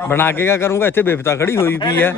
ਬਣਾ ਕੇ ਕਿਆ ਕਰੂੰਗਾ? ਇੱਥੇ ਬੇਫਤਾ ਖੜੀ ਹੋਈ ਪਈ ਹੈ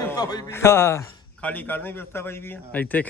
ਹਾਂ। ਖਾਲੀ ਕਰਨੀ ਵਿਵਸਥਾ ਬਾਈ ਵੀ ਆ। ਇੱਥੇ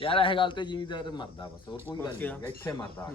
ਯਾਰ ਇਹ ਗੱਲ ਤੇ ਜ਼ਿਮੀਦਾਰ ਮਰਦਾ ਬਸ ਹੋਰ ਕੋਈ ਗੱਲ ਨਹੀਂ ਇੱਥੇ ਮਰਦਾ।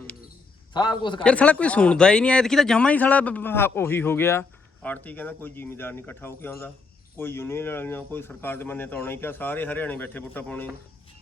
ਸਭ ਕੁਝ ਯਾਰ ਸਾਲਾ ਕੋਈ ਸੁਣਦਾ ਹੀ ਨਹੀਂ ਐਤਕੀ ਤਾਂ ਜਮਾ ਹੀ ਸਾਲਾ ਬ- ਬ- ਉਹੀ ਹੋ ਗਿਆ। ਆੜਤੀ ਕਹਿੰਦਾ ਕੋਈ ਜ਼ਿਮੀਦਾਰ ਨਹੀਂ ਇਕੱਠਾ ਹੋ ਕੇ ਆਉਂਦਾ ਕੋਈ ਯੂਨੀਅਨ ਵਾਲੀਆਂ ਕੋਈ ਸਰਕਾਰ ਦੇ ਬੰਦੇ ਤਾਂ ਆਉਣਾ ਹੀ ਕਿਆ ਸਾਰੇ ਹਰਿਆਣੇ ਬੈਠੇ ਬੁੱਟਾ ਪਾਉਣੇ ਨੇ।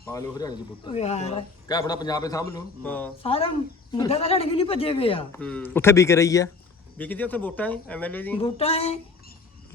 ਪਾ ਲਓ ਹਰਿਆਣੇ ਦੀ ਬੁੱਤ ਯਾਰ ਕਿ ਆਪਣਾ ਪੰਜਾਬ ਦੇ ਲਓ ਹਾਂ। ਸਾਰਾ ਮੁੱਦਾ ਤਾਂ ਲੜ ਵੀ ਨਹੀਂ ਭੱਜੇ ਪਏ ਆ? ਹੂੰ। ਉੱਥੇ ਵਿਕ ਰਹੀ ਹੈ ਵਿਕਦੀ ਉੱਥੇ ਵੋਟਾਂ ਹੈ ਐਮਐਲਏ ਦੀ। ਬੂਟਾ ਹੈ।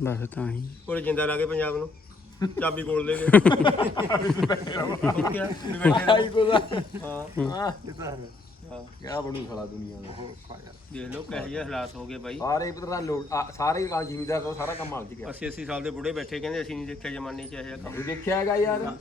ਬਸ ਤਾਂ ਹੀ। ਕੋਲੇ ਜਿੰਦਾ ਲਾ ਕੇ ਪੰਜਾਬ ਨੂੰ ਚਾਬੀ ਕੋਲ ਦੇ ਕੋਦਾ ਹਾਂ। ਹਾਂ। ਇਹ ਤਾਂ ਹੈ। ਕਿਆ ਬਣੂ ਸਾਲਾ ਦੁਨੀਆ ਦਾ? ਦੇਖ ਲਓ ਕਿਹੋ ਜਿਹੇ ਹਾਲਾਤ ਹੋ ਗਏ ਬਾਈ। ਸਾਰੇ ਆ, ਸਾਰੇ ਕਾਂ ਜ਼ਿਮੀਦਾਰ ਦਾ ਸਾਰਾ ਕੰਮ ਹਲ ਚ ਗਿਆ 80 80 ਸਾਲ ਦੇ ਬੁੱਢੇ ਬੈਠੇ ਕਹਿੰਦੇ ਅਸੀਂ ਨਹੀਂ ਦੇਖਿਆ ਜ਼ਮਾਨੇ 'ਚ ਇਹੋ ਜਿਹਾ ਕੰਮ। ਦੇਖਿਆ ਹੈਗਾ ਯਾਰ।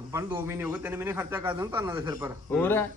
ਬਣ 2 ਮਹੀਨੇ ਹੋ ਗਏ 3 ਮਹੀਨੇ ਖਰਚਾ ਕਰ ਦੂੰ ਧਾਨਾਂ ਦੇ ਸਿਰ ਪਰ। ਹੋਰ? ਹੈ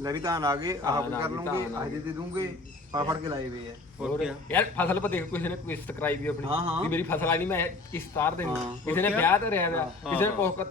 ਲੈ ਵੀ ਧਾਨ ਆ ਗਏ ਆਹ ਕਰ ਆ ਅੱਜ ਦੇ ਦੂੰਗੇ। ਫੜ ਕੇ ਲਾਏ ਵੇ ਆ ਹੋਰ ਯਾਰ ਫਸਲ ਪਰ ਦੇਖ ਕਿਸੇ ਨੇ ਕਿਸ਼ਤ ਕਰਾਈ ਵੀ ਆਪਣੀ ਹਾਂ, ਹਾਂ। ਵੀ ਮੇਰੀ ਫਸਲ ਆਈ ਨਹੀਂ ਮੈਂ ਕਿਸ਼ਤ ਤਾਰ ਦੇਣੀ ਹਾਂ। ਕਿਸੇ ਨੇ ਵਿਆਹ ਤੇ ਰਿਹਾ ਵਾ ਕਿਸੇ ਨੇ ਕੋਹ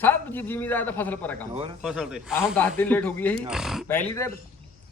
ਸਭ ਜੀ- ਜ਼ਿਮੀਦਾਰ ਦਾ ਫਸਲ ਪਰ ਹੈ ਕੰਮ। ਹੋਰ? ਫਸਲ ਤੇ। ਆ ਹੁਣ 10 ਦਿਨ ਲੇਟ ਹੋ ਗਈ ਇਹ। ਪਹਿਲੀ ਤੇ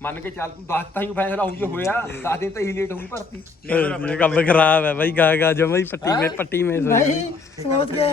ਮੰਨ ਕੇ ਚੱਲ ਤੂੰ 10 ਤਾਂ ਹੀ ਫੈਸਲਾ ਹੋ ਜੇ ਹੋਇਆ। 10 ਦਿਨ ਤਾਂ ਹੀ ਲੇਟ ਹੋ ਗਈ ਭਰਤੀ। ਇਹ ਕੰਮ ਖਰਾਬ ਹੈ ਬਾਈ ਗਾ ਗਾ ਜਮਾ ਹੀ ਪੱਟੀ ਮੇ ਪੱਟੀ ਮੇ ਨਹੀਂ ਸੋਚ ਕੇ।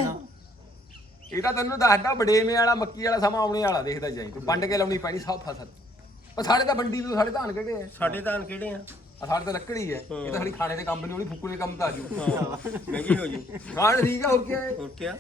ਇਹ ਤਾਂ ਤੈਨੂੰ ਦੱਸਦਾ ਬੜੇਵੇਂ ਵਾਲਾ ਮੱਕੀ ਵਾਲਾ ਸਮਾਂ ਆਉਣੇ ਵਾਲਾ ਦੇਖਦਾ ਜਾਈ। ਤੂੰ ਵੰਡ ਕੇ ਲਾਉਣੀ ਪੈਣੀ ਸਭ ਫਸਲ। ਪਰ ਸਾਡੇ ਤਾਂ ਬੰਡੀ ਵੀ ਸਾਡੇ ਧਾਨ ਕਿਹੜੇ ਆ? ਸਾਡੇ ਧਾਨ ਕਿਹੜੇ ਆ? ਆ ਸਾਡੇ ਤਾਂ ਲੱਕੜੀ ਹੈ ਇਹ ਤਾਂ ਸਾਡੀ ਖਾਣੇ ਦੇ ਕੰਮ ਨਹੀਂ ਹੋਣੀ ਫੁੱਕੂ ਦੇ ਕੰਮ ਤਾਂ ਆਜੂ ਮਹਿੰਗੀ ਹੋ ਜੂ। ਖਾਣ ਠੀਕ ਆ ਹੋਰ ਕੀ ਹੈ ਹੋਰ ਕੀ ਆ?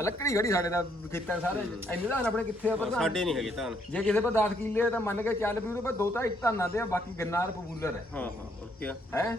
ਲੱਕੜੀ ਖੜੀ ਸਾਡੇ ਦਾ ਖੇਤਾਂ ਸਾਰੇ। ਇੰਨੇ ਧਾਨ ਆਪਣੇ ਕਿੱਥੇ ਆ ਪ੍ਰਧਾਨ? ਸਾਡੇ ਨਹੀਂ ਹੈਗੇ ਧਾਨ। ਜੇ ਕਿਸੇ ਪਰ 10 ਕਿੱਲੇ ਆ ਤਾਂ ਮੰਨ ਕੇ ਚੱਲ ਵੀ ਉਹਦੇ ਪਰ ਦੋ ਤਾਂ ਇੱਕ ਧਾਨਾਂ ਦੇ ਆ ਬਾਕੀ ਗੰਨਾ ਤੇ ਪਪੂਲਰ ਹੈ ਹਾਂ ਹਾਂ ਹੋਰ ਕੀ ਹੈ?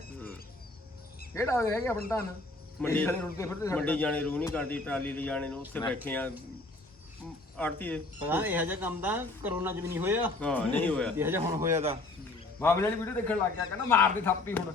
ਕਿਹੜਾ ਰਹਿ ਗਿਆ ਆਪਣਾ ਧਾਨ? ਮੰਡੀ ਜਾਣੇ ਰੂ ਨਹੀਂ ਕਰਦੀ ਟਰਾਲੀ ਤੇ ਜਾਣੇ ਨੂੰ ਉੱਥੇ ਬੈਠੇ ਆ। ਆੜਤੀ ਦੇ। ਪਤਾ ਇਹੋ ਜਿਹਾ ਕੰਮ ਤਾਂ ਕਰੋਨਾ ਚ ਵੀ ਨਹੀਂ ਹੋਇਆ। ਹਾਂ ਨਹੀਂ ਹੋਇਆ। ਇਹੋ ਜਿਹਾ ਹੁਣ ਹੋਇਆ ਤਾਂ। ਮਾਮਲੇ ਵਾਲੀ ਵੀਡੀਓ ਦੇਖਣ ਲੱਗ ਗਿਆ ਕਹਿੰਦਾ ਮਾਰ ਦੇ ਥਾਪੀ ਹੁਣ।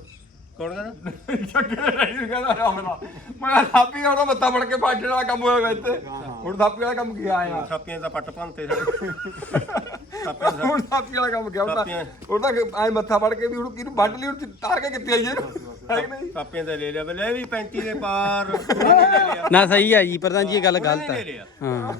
ਕੌਣ ਕਹਿੰਦਾ? ਚੱਕੇ ਨਹੀਂ ਕਹਿੰਦਾ ਰਾਮਲਾ ਮੈਂ ਥਾਪੀ ਉਹਦਾ ਮੱਥਾ ਫੜ ਕੇ ਬਾਜਣ ਵਾਲਾ ਕੰਮ ਹੋਇਆ ਵਾ ਇੱਥੇ। ਹੁਣ ਥਾਪੀ ਵਾਲਾ ਕੰਮ ਗਿਆ ਆ। ਥਾਪੀਆਂ ਦਾ ਪੱਟ ਭੰਤੇ ਸਾਡੇ ਥਾਪੀਆਂ ਦਾ। ਹੁਣ ਥਾਪੀ ਵਾਲਾ ਕੰਮ ਗਿਆ ਉਹਦਾ ਥਾਪੀਆਂ। ਉਹਦਾ ਐ ਮੱਥਾ ਫੜ ਕੇ ਵੀ ਹੁਣ ਕਿਹਨੂੰ ਵੱਢ ਲਈ ਹੁਣ ਤਾਰ ਕੇ ਕਿੱਥੇ ਆਈਏ ਹੈ ਕਿ ਨਹੀਂ? ਥਾਪੀਆਂ ਦਾ ਲੈ ਲਿਆ ਬਲੇ ਵੀ 35 ਦੇ ਪਾਰ। ਉਹਨਾਂ ਨੇ ਲੈ ਲਿਆ। ਨਾ ਸਹੀ ਹੈ ਜੀ ਪ੍ਰਧਾਨ ਜੀ ਇਹ ਗੱਲ ਗਲਤ ਲਿਆ। ਹਾਂ।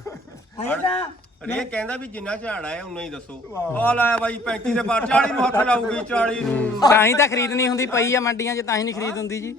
ਤਾਂ ਰੇ ਕਹਿੰਦਾ ਵੀ ਜਿੰਨਾ ਝਾੜ ਆਇਆ ਉਨਾ ਹੀ ਦੱਸੋ। ਆ ਲਾਇਆ ਬਾਈ 35 ਦੇ ਪਾਰ 40 ਨੂੰ ਹੱਥ ਲਾਊਗੀ 40 ਨੂੰ। ਤਾਂ ਹੀ ਤਾਂ ਖਰੀਦ ਨਹੀਂ ਹੁੰਦੀ ਪਈ ਆ ਮੰਡੀਆਂ 'ਚ ਤਾਂ ਹੀ ਨਹੀਂ ਖਰੀਦ ਹੁੰਦੀ ਜੀ।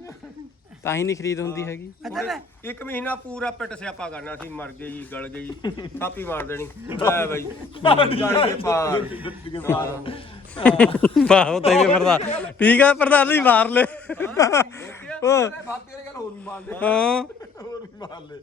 ਤਾਂ ਹੀ ਨਹੀਂ ਖਰੀਦ ਹੁੰਦੀ ਹੈਗੀ। ਇੱਕ ਮਹੀਨਾ ਪੂਰਾ ਪਿੱਟ ਸਿਆਪਾ ਕਰਨਾ ਸੀ ਮਰ ਗਏ ਜੀ ਗਲ ਗਏ ਜੀ ਥਾਪੀ ਮਾਰ ਦੇਣੀ। ਲੈ ਬਾਈ 40 ਦੇ ਪਾਰ। ਵਾਹ ਤੇ ਵੀ ਪ੍ਰਧਾਨ ਠੀਕ ਆ ਪ੍ਰਧਾਨ ਜੀ ਮਾਰ ਲੈ। ਉਹ ਥਾਪੀ ਵਾਲੀ ਗੱਲ ਹੋਰ ਵੀ ਮਾਰ ਲੈ। ਹਾਂ। ਹੋਰ ਵੀ ਮਾਰ ਲੈ।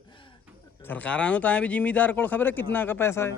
ਸਰਕਾਰਾਂ ਨੂੰ ਤਾਂ ਐ ਵੀ ਜ਼ਿਮੀਦਾਰ ਕੋਲ ਖਬਰ ਹੈ ਕਿੰਨਾ ਕ ਪੈਸਾ ਹੈ?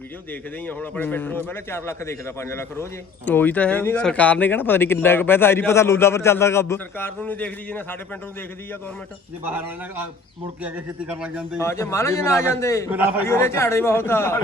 ਵੀਡੀਓ ਦੇਖਦੇ ਹੀ ਆ ਹੁਣ ਆਪਣੇ ਪੈਟਰੋਲ ਪਹਿਲਾਂ 4 ਲੱਖ ਦੇਖਦਾ 5 ਲੱਖ ਰੋਜ਼ ਏ ਉਹੀ ਤਾਂ ਹੈ ਸਰਕਾਰ ਨੇ ਕਹਿਣਾ ਪਤਾ ਨਹੀਂ ਕਿੰਨਾ ਕ ਪੈਸਾ ਨਹੀਂ ਪਤਾ ਲੋਦਾ ਪਰ ਚੱਲਦਾ ਕੰਮ। ਸਰਕਾਰ ਨੂੰ ਨਹੀਂ ਦੇਖਦੀ ਜਿਹਨੇ ਸਾਡੇ ਪਿੰਡ ਨੂੰ ਦੇਖਦੀ ਆ ਗਵਰਨਮੈਂਟ ਜੇ ਬਾਹਰ ਵਾਲੇ ਨਾਲ ਆ, ਮੁੜ ਕੇ ਆ ਕੇ ਖੇਤੀ ਕਰਨ ਲੱਗ ਜਾਂਦੇ। ਹਾਂ ਜੇ ਮਾਲਾ ਜੀ ਨਾ ਆ ਜਾਂਦੇ ਵੀ ਉਹਦੇ ਝਾੜੇ ਬਹੁਤ ਆ।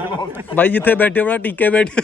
ਬਾਈ ਜਿੱਥੇ ਬੈਠੇ ਆਪਣਾ ਟੀਕੇ ਬੈਠੇ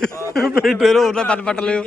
ਬੈਠੇ ਰਹੋ ਉਹਨਾਂ ਪੱਟ ਪੱਟ ਲਿਓ।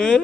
ਹੈਂ?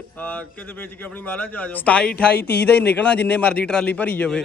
ਕਿਤੇ ਵੇਚ ਕੇ ਆਪਣੀ ਮਾਲਾ ਚ ਆ ਜਾਓ। 27 28 30 ਦਾ ਹੀ ਨਿਕਲਣਾ ਜਿੰਨੇ ਮਰਜ਼ੀ ਟਰਾਲੀ ਭਰੀ ਜਾਵੇ।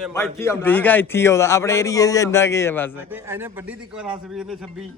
ਠੀਕ ਆ ਇੱਥੇ ਆਉਂਦਾ। ਆਪਣੇ ਏਰੀਏ 'ਚ ਇੰਨਾ ਕੀ ਹੈ ਬਸ। ਇਹਨੇ ਵੱਡੀ ਦੀ ਇੱਕ ਵਾਰ ਹਸਬੀਰ ਨੇ 26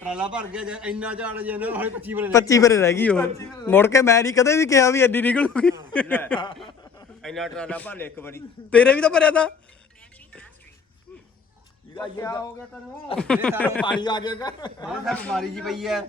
ਟਰਾਲਾ ਭਰ ਗਿਆ ਜੇ ਇੰਨਾ ਝਾੜ ਜੇ ਇਹਨਾਂ ਨੂੰ 25 ਬਣੇ 25 ਭਰੇ ਰਹਿ ਗਈ ਉਹ। ਮੁੜ ਕੇ ਮੈਂ ਨਹੀਂ ਕਦੇ ਵੀ ਕਿਹਾ ਵੀ ਐਡੀ ਨਿਕਲੂਗੀ। ਲੈ ਇੰਨਾ ਟਰਾਲਾ ਭਾਲੇ ਇੱਕ ਵਾਰੀ। ਤੇਰੇ ਵੀ ਤਾਂ ਭਰਿਆ ਤਾਂ। ਇਹਦਾ ਕੀ ਹੋ ਗਿਆ ਤੈਨੂੰ? ਇਹ ਸਾਰਾ ਪਾਣੀ ਆ ਗਿਆ ਕਾ ਇਹ ਤਾਂ ਬਿਮਾਰੀ ਜੀ ਪਈ ਐ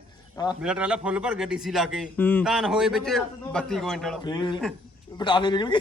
ਮੇਰਾ ਟਰਾਲਾ ਫੁੱਲ ਭਰ ਗਿਆ ਡੀਸੀ ਲਾ ਕੇ। ਧਾਨ ਹੋਏ ਵਿੱਚ 32 ਕੁਇੰਟਲ ਬਟਾਵੇ ਨਿਕਲ ਗਏ।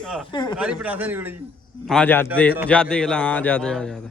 ਸਾਰੀ ਪਟਾਸੇ ਨਿਕਲੇ ਜੀ ਹਾਂ ਜਦ ਦੇ ਜਦ ਦੇਖ ਲਾ ਹਾਂ ਜਦ ਆ ਜਦ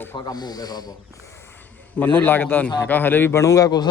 ਔਖਾ ਕੰਮ ਹੋ ਗਿਆ ਸਾਰਾ ਬਹੁਤ। ਮੈਨੂੰ ਲੱਗਦਾ ਨਹੀਂ ਹੈਗਾ ਹਲੇ ਵੀ ਬਣੂਗਾ ਕੁਛ।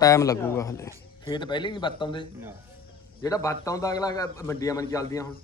ਟਾਈਮ ਲੱਗੂਗਾ ਹਲੇ। ਖੇਤ ਪਹਿਲੇ ਨਹੀਂ ਬੱਤ ਆਉਂਦੇ? ਜਿਹੜਾ ਬੱਤ ਆਉਂਦਾ ਅਗਲਾ ਮੰਡੀਆਂ ਮਨ ਚੱਲਦੀਆਂ ਹੁਣ।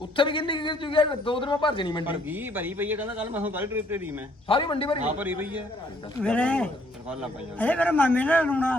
ਉੱਥੇ ਵੀ ਕਿੰਨੀ ਗਿਰ ਚੁੱਕੀ ਹੈ ਦੋ ਦਿਨ ਮੈਂ ਭਰ ਜਣੀ ਮੰਡੀ। ਕੀ ਭਰੀ ਪਈ ਐ ਕਹਿੰਦਾ ਕੱਲ ਮੈਂ ਬਾਈ ਟ੍ਰਿਪ ਤੇ ਦੀ ਮੈਂ। ਸਾਰੀ ਮੰਡੀ ਭਰੀ ਆ ਭਰੀ ਪਈ ਐ ਮੇਰੇ ਟਰਵਾਲਾ ਪਾਈਆਂ ਅਰੇ ਮੇਰੇ ਮਾਮੇ ਨੇ ਰੋਣਾ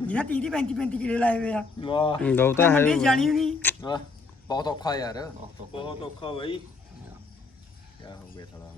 ਜਿਹਨਾਂ 30 30 35 35 ਕਿਲੇ ਲਾਏ ਹੋਏ ਆ। ਵਾਹ। ਦੋ ਤਾਂ ਹੈ ਮੰਡੀ ਜਾਣੀ ਨਹੀਂ ਆਹ, ਬਹੁਤ ਔਖਾ ਯਾਰ। ਬਹੁਤ ਔਖਾ ਬਾਈ। ਕਿਆ ਹੋ ਗਿਆ ਸਾਲਾ।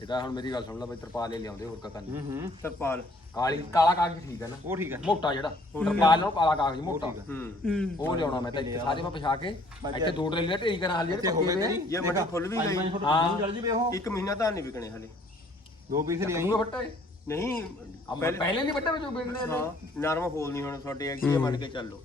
ਇਹਦਾ ਹੁਣ ਮੇਰੀ ਗੱਲ ਸੁਣ ਲੈ ਬਈ ਤਰਪਾਲ ਹੀ ਲਿਆਉਂਦੇ ਹੋਰ ਕਾ ਕਰਨੀ ਹੂੰ ਤਰਪਾਲ। ਕਾਲੀ ਕਾਲਾ ਕਾਗਜ਼ ਠੀਕ ਹੈ ਨਾ? ਉਹ ਠੀਕ ਐ ਮੋਟਾ ਜਿਹੜਾ। ਤਰਪਾਲ ਨਾਲੋਂ ਕਾਲਾ ਕਾਗਜ਼ ਮੋਟਾ। ਹੂੰ। ਹੂੰ। ਉਹ ਲਿਆਉਣਾ ਮੈਂ ਤਾਂ ਇੱਥੇ ਸਾਰੇ ਮੈਂ ਪਛਾ ਕੇ ਇੱਥੇ ਦੋ ਟਰੇਲੀ ਦਾ ਢੇਰੀ ਕਰਾਂ ਹਾਲ ਜਿਹੜੇ ਹੋਏ ਆ। ਜੇ ਮੰਡੀ ਫੁੱਲ ਵੀ ਗਈ। ਹਾਂ। ਜਲ ਜੀ ਵੇ ਉਹ। ਇੱਕ ਮਹੀਨਾ ਤਾਂ ਨਹੀਂ ਵਿਕਣੇ ਹਲੇ। ਦੋ ਪੀਸ ਲਿਆਈ ਤੂੰ ਫੱਟਾ ਹੈ ਨਹੀਂ ਪਹਿਲੇ ਪਹਿਲੇ ਨਹੀਂ ਵੱਟੇ ਵਿੱਚ ਬਿੰਨੇ ਹਾਂ ਨਰਮ ਫੋਲ ਨਹੀਂ ਹੋਣਾ ਤੁਹਾਡੇ ਅੱਗੇ ਇਹ ਮੰਨ ਕੇ ਚੱਲੋ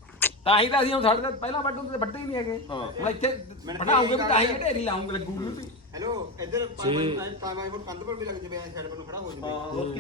ਤਾਂ ਹੀ ਤਾਂ ਅਸੀਂ ਹੁਣ ਸਾਡੇ ਤਾਂ ਪਹਿਲਾਂ ਵੱਟ ਹੁੰਦੇ ਵੱਟੇ ਹੀ ਨਹੀਂ ਹੈਗੇ। ਹਾਂ। ਹੁਣ ਇੱਥੇ ਬਣਾਉਂਗੇ ਵੀ ਤਾਂ ਹੀ ਢੇਰੀ ਲਾਉਂਗੇ ਲੱਗੂਗੀ। ਵੀ ਹੈਲੋ ਇੱਧਰ ਪਾਈ ਪਾਈ ਪਾਈ ਪਾਈ ਕੰਧ ਪਰ ਵੀ ਲੱਗ ਜਵੇ ਸਾਈਡ ਪਰ ਨੂੰ ਖੜਾ ਹੋ ਜਵੇ। ਹੋਰ ਕੀ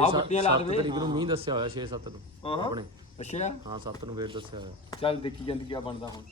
ਆਹ ਵੱਟੀਆਂ ਲਾ ਦੇਵੇ। ਨੂੰ ਮੀਂਹ ਦੱਸਿਆ ਹੋਇਆ 6-7 ਨੂੰ ਹਾਂ ਆਪਣੇ। ਅੱਛਾ। ਹਾਂ 7 ਨੂੰ ਫੇਰ ਦੱਸਿਆ ਹੋਇਆ। ਚੱਲ ਦੇਖੀ ਜਾਂਦੀ ਕੀ ਬਣਦਾ ਹੁਣ।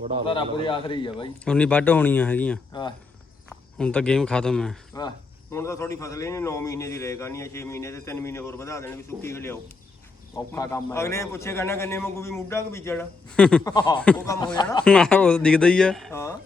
ਬੜਾ ਤਾਂ ਰੱਬ ਦੇ ਆਖਰੀ ਆ ਬਾਈ। ਉਨੀ ਵੱਢ ਹੋਣੀਆਂ ਹੈਗੀਆਂ। ਆਹ। ਹੁਣ ਤਾਂ ਗੇਮ ਖਤਮ ਹੈ। ਆਹ। ਹੁਣ ਤਾਂ ਤੁਹਾਡੀ ਫਸਲ ਹੀ ਨਹੀਂ 9 ਮਹੀਨੇ ਦੀ ਰਹੇਗਾ ਨਹੀਂ 6 ਮਹੀਨੇ ਤੇ 3 ਮਹੀਨੇ ਹੋਰ ਵਧਾ ਦੇਣੇ ਵੀ ਸੁੱਕੀ ਲਿਆਓ ਔਖਾ ਕੰਮ ਹੈ। ਅਗਲੇ ਪੁੱਛੇ ਕਰਨਾ ਕੰਨੇ ਮੰਗੂ ਵੀ ਮੁੱਢਾ ਕਿ ਬੀਜਣਾ ਉਹ ਕੰਮ ਹੋ ਜਾਣਾ। ਉਹ ਦਿਖਦਾ ਹੀ ਹੈ। ਹਾਂ।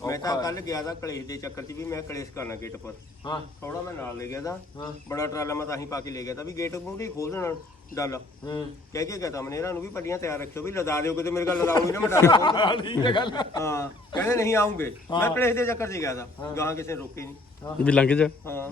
ਮੈਂ ਤਾਂ ਕੱਲ ਗਿਆ ਤਾਂ ਕਲੇਸ਼ ਦੇ ਚੱਕਰ 'ਚ ਵੀ ਮੈਂ ਕਲੇਸ਼ ਕਰਨਾ ਗੇਟ ਪਰ ਹਾਂ। ਥੋੜਾ ਮੈਂ ਨਾਲ ਲੈ ਗਿਆ ਤਾਂ। ਹਾਂ। ਬੜਾ ਟਰਾਲਾ ਮੈਂ ਤਾਂ ਹੀ ਪਾ ਕੇ ਲੈ ਗਿਆ ਤਾਂ ਵੀ ਗੇਟ ਮੂੰਹ ਹੀ ਖੋਲ ਦੇਣਾ ਡੱਲ। ਹੂੰ। ਕਹਿ ਕੇ ਗਿਆ ਤਾਂ ਮਨੇਰਾ ਨੂੰ ਵੀ ਪੱਟੀਆਂ ਤਿਆਰ ਰੱਖਿਓ ਵੀ ਲਦਾ ਦਿਓ ਕਿਤੇ ਮੇਰੇ ਗੱਲ ਲਦਾਉਣੀ ਨਾ ਮੈਂ ਡਾਲਾ ਠੀਕ ਹੈ ਗੱਲ। ਹਾਂ ਕਹਿੰਦੇ ਨਹੀਂ ਆਉਂਗੇ। ਮੈਂ ਕਲੇਸ਼ ਦੇ ਚੱਕਰ 'ਚ ਗਿਆ ਤਾਂ। ਗਾਂ ਕਿਸੇ ਨੇ ਰੋਕੇ ਨਹੀਂ ਵੀ ਲੰਘ ਜਾ। ਹਾਂ।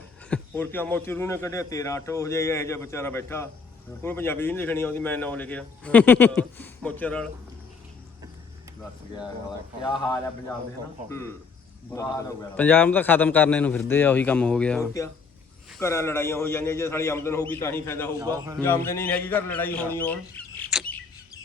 ਹੋਰ ਕੀ ਮੋਚਰੂ ਨੇ ਕੱਢਿਆ 13 8 ਹੋ ਜਾਏ ਇਹ ਜਿਹਾ ਵਿਚਾਰਾ ਬੈਠਾ। ਹੁਣ ਪੰਜਾਬੀ ਨਹੀਂ ਲਿਖਣੀ ਆਉਂਦੀ ਮੈਂ ਨਾਂ ਲਿਖਿਆ। ਮੋਚਰ ਵਾਲ। ਦੱਸ ਗਿਆ ਕੀ ਹਾਲ ਹੈ ਪੰਜਾਬ ਦੇ ਹਨਾ? ਹੂੰ। ਬੁਰਾ ਹਾਲ ਹੋ ਗਿਆ। ਪੰਜਾਬ ਤਾਂ ਖਤਮ ਕਰਨੇ ਨੂੰ ਫਿਰਦੇ ਆ ਉਹੀ ਕੰਮ ਹੋ ਗਿਆ। ਹੋਰ ਘਰਾਂ ਲੜਾਈਆਂ ਹੋ ਜਾਂਦੀਆਂ ਜੇ ਸਾਡੀ ਆਮਦਨ ਹੋਊਗੀ ਤਾਂ ਹੀ ਫਾਇਦਾ ਹੋਊਗਾ। ਜੇ ਆਮਦਨ ਹੀ ਨਹੀਂ ਹੈਗੀ ਘਰ ਲੜਾਈ ਹੋਣੀ ਹੋਣ।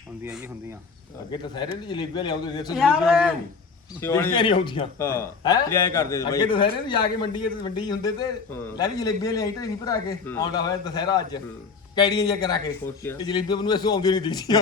ਹੁੰਦੀਆਂ ਜੀ ਹੁੰਦੀਆਂ। ਅੱਗੇ ਤਾਂ ਸਾਰੇ ਦੀ ਜਲੇਬੀਆਂ ਲਿਆਉਂਦੇ ਸੀ ਇੱਥੇ ਯਾਰ। ਦੇਖੀਆਂ ਨਹੀਂ ਆਉਂਦੀਆਂ ਹਾਂ ਹੈ? ਲਿਆਏ ਕਰਦੇ ਸੀ ਅੱਗੇ ਬਾਈ। ਦੁਸਹਿਰੇ ਨੂੰ ਜਾ ਕੇ ਮੰਡੀ ਮੰਡੀ ਹੁੰਦੇ ਤੇ। ਲੈ ਵੀ ਜਲੇਬੀਆਂ ਲਿਆਈ ਢੇਰੀ ਭਰਾ ਕੇ ਆਉਂਦਾ ਹੋਇਆ ਦੁਸਹਿਰਾ ਅੱਜ। ਕੈੜੀਆਂ ਜਿਹਾ ਕਰਾ ਕੇ। ਹੋਰ ਕੀ ਆ? ਇਹ ਜਲੇਬੀਆਂ ਮੈਨੂੰ ਐਸੋ ਆਉਂਦੀ ਨਹੀਂ ਦਿਖਦੀਆਂ।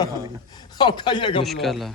ਔਖਾ ਹੀ ਹੈ ਕੰਮ ਮੁਸ਼ਕਲ ਆ।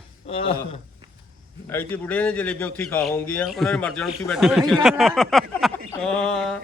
ਐਤੀ ਬੁੜੇ ਨੇ ਜਲੇਬੀਆਂ ਉੱਥੇ ਹੀ ਖਾ ਹੋਣਗੀਆਂ ਉਹਨਾਂ ਨੇ ਮਰ ਜਾਣਾ ਉੱਥੇ ਬੈਠੇ ਬੈਠੇ। ਹਾਂ।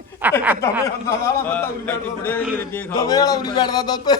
ਦਮੇ ਹੁੰਦਾ ਵਾਲਾ ਬੰਦਾ ਬੁੜੇ ਨੇ ਜਲੇਬੀਆਂ ਖਾ ਦਮੇ ਵਾਲਾ ਉਰੀ ਬੈਠਦਾ ਤਾਂ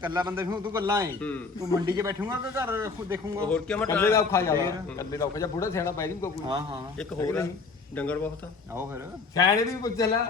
ਕੱਲਾ ਬੰਦਾ ਫਿਰ ਤੂੰ ਕੱਲਾ ਹੈ। ਤੂੰ ਮੰਡੀ 'ਚ ਬੈਠੂਗਾ ਕਿ ਘਰ ਦੇਖੂਗਾ? ਹੋਰ ਕੀ ਮਟਾ ਕੱਲੇ ਦਾ ਔਖਾ ਜ਼ਿਆਦਾ। ਕੱਲੇ ਦਾ ਔਖਾ ਜਾਂ ਬੁੜਾ ਸਿਆਣਾ ਪੈ ਜੂਗਾ ਕੋਈ। ਹਾਂ ਹਾਂ। ਇੱਕ ਹੋਰ ਹੈ ਡੰਗਰ ਬਹੁਤ ਆ। ਆਓ ਫਿਰ। ਸਿਆਣੇ ਦੀ ਵੀ ਪੁੱਛ ਲੈ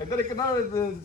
ਇੱਧਰ ਇੱਕ ਨਾ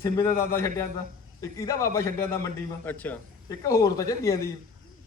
ਸਿੰਮੇ ਦਾ ਦਾਦਾ ਛੱਡਿਆ ਦਾ ਇੱਕ ਇਹਦਾ ਬਾਬਾ ਛੱਡਿਆ ਦਾ ਮੰਡੀ ਮਾ। ਅੱਛਾ। ਇੱਕ ਹੋਰ ਤਾਂ ਝੰਡੀਆਂ ਦੀ।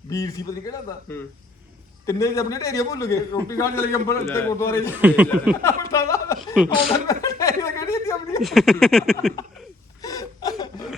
ਵੀਰ ਸੀ ਪਤਾ ਨੀ ਕਿਹੜਾ ਦਾ। ਹੂੰ। ਤਿੰਨੇ ਹੀ ਆਪਣੇ ਢੇਰੀਆਂ ਭੁੱਲ ਗਏ ਰੋਟੀ ਖਾਣ ਚਲੇ ਗਏ ਅੰਬਰ ਉੱਤੇ ਗੁਰਦੁਆਰੇ ਜੀ ਉਹਨਾਂ ਨੇ ਢੇਰੀਆਂ ਕਿਹੜੀ ਸੀ ਆਪਣੀ।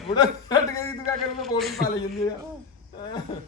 ਬੁੜਾ ਛੱਡ ਕੇ ਦੀ ਤੂੰ ਕਾ ਕਰੂ ਬੋਲ ਪਾ ਲੈ ਜਾਂਦੇ ਆ।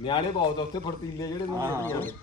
ਨਿਆਣੇ ਬਹੁਤ ਆ ਉੱਥੇ ਫਰਤੀਲੇ ਜਿਹੜੇ ਨੂੰ ਹਾਂ।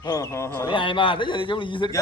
ਹਾਂ ਹਾਂ ਅਰੇ ਐਂ ਮਾਰਦੇ ਜਦੇ ਝੋਲੀ ਜੀ ਸਿਰ।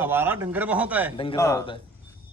ਆਵਾਰਾ ਡੰਗਰ ਬਹੁਤ ਹੈ ਡੰਗਰ ਬਹੁਤ ਹੈ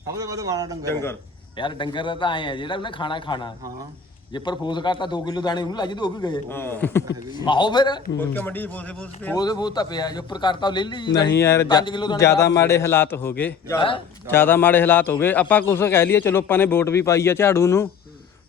ਸਭ ਤੋਂ ਵੱਧ ਆਵਾਰਾ ਡੰਗਰ। ਡੰਗਰ। ਯਾਰ ਡੰਗਰ ਦਾ ਤਾਂ ਐ ਆ ਜਿਹੜਾ ਉਹਨੇ ਖਾਣਾ ਖਾਣਾ। ਹਾਂ। ਜੇ ਪਰਫੋਸ ਕਰਤਾ 2 ਕਿਲੋ ਦਾਣੇ ਉਹਨੂੰ ਲੱਜ ਦੋ ਵੀ ਗਏ। ਹਾਂ। ਆਹੋ ਫਿਰ। ਹੋਰ ਕੀ ਮੰਡੀ ਫੋਸੇ ਫੋਸ ਪਿਆ? ਉਹਦੇ ਬਹੁਤ ਤਾਂ ਪਿਆ ਜੇ ਉੱਪਰ ਕਰਤਾ ਉਹ ਲੈ ਲਈ ਨਹੀਂ ਯਾਰ 5 ਕਿਲੋ ਦਾਣੇ ਜ਼ਿਆਦਾ ਮਾੜੇ ਹਾਲਾਤ ਹੋ ਗਏ? ਜ਼ਿਆਦਾ। ਮਾੜੇ ਹਾਲਾਤ ਹੋ ਗਏ। ਆਪਾਂ ਕੁਛ ਕਹਿ ਲਈਏ ਚਲੋ ਆਪਾਂ ਨੇ ਵੋਟ ਵੀ ਪਾਈ ਆ ਝਾੜੂ ਨੂੰ।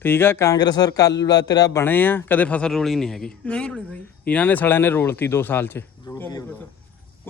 ਠੀਕ ਆ ਕਾਂਗਰਸ ਸਰਕਾਰ ਤੇਰਾ ਬਣੇ ਆ ਕਦੇ ਫਸਲ ਰੋਲੀ ਨਹੀਂ ਹੈਗੀ। ਨਹੀਂ ਰੁਲੀ ਬਈ। ਇਹਨਾਂ ਨੇ ਸੜਿਆਂ ਨੇ ਰੋਲਤੀ 2 ਸਾਲ ਚ।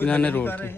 ਇਹਨਾਂ ਨੇ ਰੋਲਤੀ।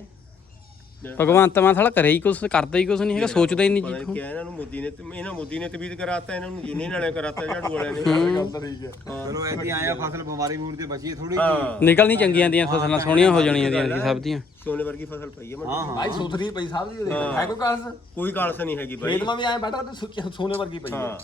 ਭਗਵੰਤ ਮਾਨ ਸਾਲਾ ਕਰੇ ਹੀ ਕੁਛ ਕਰਦਾ ਹੀ ਕੁਛ ਨਹੀਂ ਹੈਗਾ ਸੋਚਦਾ ਹੀ ਨਹੀਂ ਪਤਾ ਜੀ। ਕਿਹਾ ਇਹਨਾਂ ਨੂੰ ਮੋਦੀ ਨੇ ਤੇ- ਇਹਨਾਂ ਮੋਦੀ ਨੇ ਤਬੀਤ ਕਰਾਤਾ ਇਹਨਾਂ ਨੂੰ ਜਿੰਨੇ ਨਾਲੇ ਕਰਾਤਾ ਝਾੜੂ ਵਾਲਿਆਂ ਨੇ। ਚਲੋ ਐਤੀ ਆਇਆ ਫਸਲ ਬਿਮਾਰੀ ਮੂਰੀ ਤੇ ਬਚੀ ਥੋੜੀ ਹਾਂ। ਨਿਕਲਣੀ ਚੰਗੀਆਂ ਦੀਆਂ ਫਸਲਾਂ ਸੋਹਣੀਆਂ ਹੋ ਜਾਣੀਆਂ ਦੀਆਂ ਸੀ ਸਭ ਦੀਆਂ। ਸੋਨੇ ਵਰਗੀ ਫਸਲ ਪਈ ਹੈ ਮੰਡੀ ਹਾਂ ਭਾਈ ਸੁਥਰੀ ਪਈ ਸਾਹਿਬ ਜੀ ਦੇਖ ਹੈ। ਕੋਈ ਕਾਲਸ? ਕੋਈ ਕਾਲਸ ਨਹੀਂ ਹੈਗੀ ਬਾਈ। ਖੇਤ ਮਾ ਵੀ ਐ ਬੈਠਾ ਤੇ ਸੁੱਕੀ- ਸੋਨੇ ਵਰਗੀ ਪਈ ਹੈ ਹਾਂ।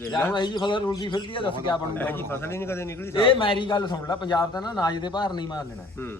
ਦੇਖ ਜਾਂ ਹੁਣ ਇਹ ਜੀ ਫਸਲ ਰੁਲਦੀ ਫਿਰਦੀ ਆ ਦੱਸ ਕਿਆ ਇਹ ਬਣੂਗਾ। ਜੀ ਫਸਲ ਹੀ ਨਹੀਂ ਕਦੇ ਨਿਕਲੀ ਇਹ ਮੇਰੀ ਗੱਲ ਸੁਣ ਲੈ ਪੰਜਾਬ ਦਾ ਨਾ ਨਾਜ ਦੇ ਭਾਰ ਨਹੀਂ ਮਾਰ ਲੈਣਾ। ਹੂੰ।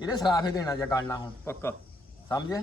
ਇਹਨੇ ਸਰਾਫੇ ਦੇਣਾ ਜਾਂ ਗਾਲਣਾ ਹੁਣ। ਪੱਕਾ। ਸਮਝਿਆ?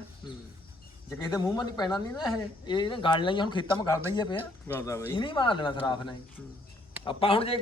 ਜੇ ਕਿਸੇ ਦੇ ਮੂੰਹ ਮਾ ਨਹੀਂ ਪੈਣਾ ਨਹੀਂ ਨਾ ਇਹ ਇਹ ਇਹਨੇ ਗਾਲ ਲਈ ਹੁਣ ਖੇਤਾਂ ਮਾ ਕਰਦਾ ਹੀ ਆ ਪਿਆ ਗਾਦਾ ਬਾਈ। ਇਹਨੇ ਹੀ ਮਾਰ ਲੈਣਾ ਸਰਾਫ ਨੇ। ਆਪਾਂ ਹੁਣ ਜੇ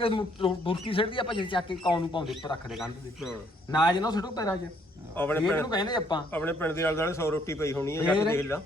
ਬੁਰਕੀ ਸਿੱਟਦੀ ਆਪਾਂ ਜੇ ਚੱਕ ਕੇ ਕੌਣ ਨੂੰ ਪਾਉਂਦੇ ਉੱਪਰ ਰੱਖਦੇ ਕੰਧ ਦੇ। ਹਾਂ। ਨਾਜ ਨਾ ਸੁੱਟੋ ਪੈਰਾਂ 'ਚ। ਆਪਣੇ ਇਹ ਪਿੰਡ ਨੂੰ ਕਹਿੰਦੇ ਆਪਾਂ? ਆਪਣੇ ਪਿੰਡ ਦੇ ਆਲੇ ਦੁਆਲੇ 100 ਰੋਟੀ ਪਈ ਹੋਣੀ ਹੈ ਜਾ? ਦੇਖ ਲਾ।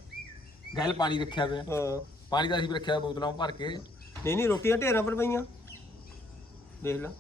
ਗੱਲ ਪਾਣੀ ਰੱਖਿਆ ਪਿਆ। ਹਾਂ। ਪਾਣੀ ਦਾ ਅਸੀਂ ਵੀ ਰੱਖਿਆ ਬੋਤਲਾਂ ਭਰ ਕੇ। ਨਹੀਂ ਨਹੀਂ ਰੋਟੀਆਂ ਢੇਰਾਂ ਪਰ ਪਈਆਂ। ਦੇਖ ਲਾ।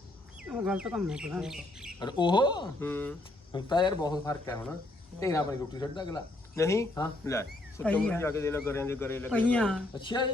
ਉਹ ਗਲਤ ਕੰਮ ਨਹੀਂ ਪਤਾ। ਪਰ ਉਹ? ਹੂੰ। ਹੁਣ ਤਾਂ ਯਾਰ ਬਹੁਤ ਫ਼ਰਕ ਹੈ ਹੁਣ। ਢੇਰਾ ਆਪਣੀ ਰੋਟੀ ਛੱਡਦਾ ਅਗਲਾ। ਨਹੀਂ? ਹਾਂ। ਲੈ ਸੁੱਤੋਂ ਮੁੜ ਜਾ ਕੇ ਦੇ ਲਾ ਗਰਿਆਂ ਦੇ ਗਰੇ ਲੱਗੇ ਪਈਆਂ ਅੱਛਾ ਜੀ।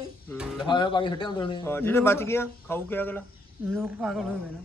ਲਫਾਫੇ ਪਾ ਕੇ ਛੱਡੇ ਹੁੰਦੇ ਹੋਣੇ। ਹਾਂ ਜਿਹੜੇ ਬਚ ਗਿਆ ਖਾਊ ਕੇ ਅਗਲਾ? ਲੋਕ ਪਾਗਲ ਹੋਏ ਵੇ ਨਾ।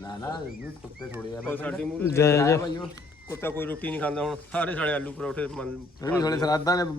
ਨਾ ਨਾ ਇਹ ਕੁੱਤੇ ਥੋੜੇ ਆ। ਸਾਡੀ ਆਇਆ ਭਾਈ ਉਹ। ਕੁੱਤਾ ਕੋਈ ਰੋਟੀ ਨਹੀਂ ਖਾਂਦਾ ਹੁਣ। ਸਾਰੇ ਸਾਲੇ ਆਲੂ ਪਰੌਠੇ ਮੰਨ ਥੋੜੇ ਸਰਾਦਾਂ ਨੇ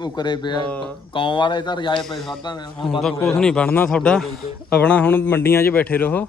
ਉਹ ਕਰੇ ਪਿਆ ਕੌਮ ਵਾਲੇ ਤਾਂ ਰਜਾਏ ਪਏ ਸਰਾਦਾਂ ਨੇ। ਹੁਣ ਹੁਣ ਤਾਂ ਕੁਝ ਨਹੀਂ ਬਣਨਾ ਤੁਹਾਡਾ। ਆਪਣਾ ਹੁਣ ਮੰਡੀਆਂ 'ਚ ਬੈਠੇ ਰਹੋ।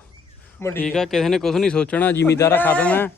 ਠੀਕ ਆ ਕਿਸੇ ਨੇ ਕੁਝ ਨਹੀਂ ਸੋਚਣਾ ਜ਼ਿਮੀਦਾਰਾ ਖਤਮ ਹੈ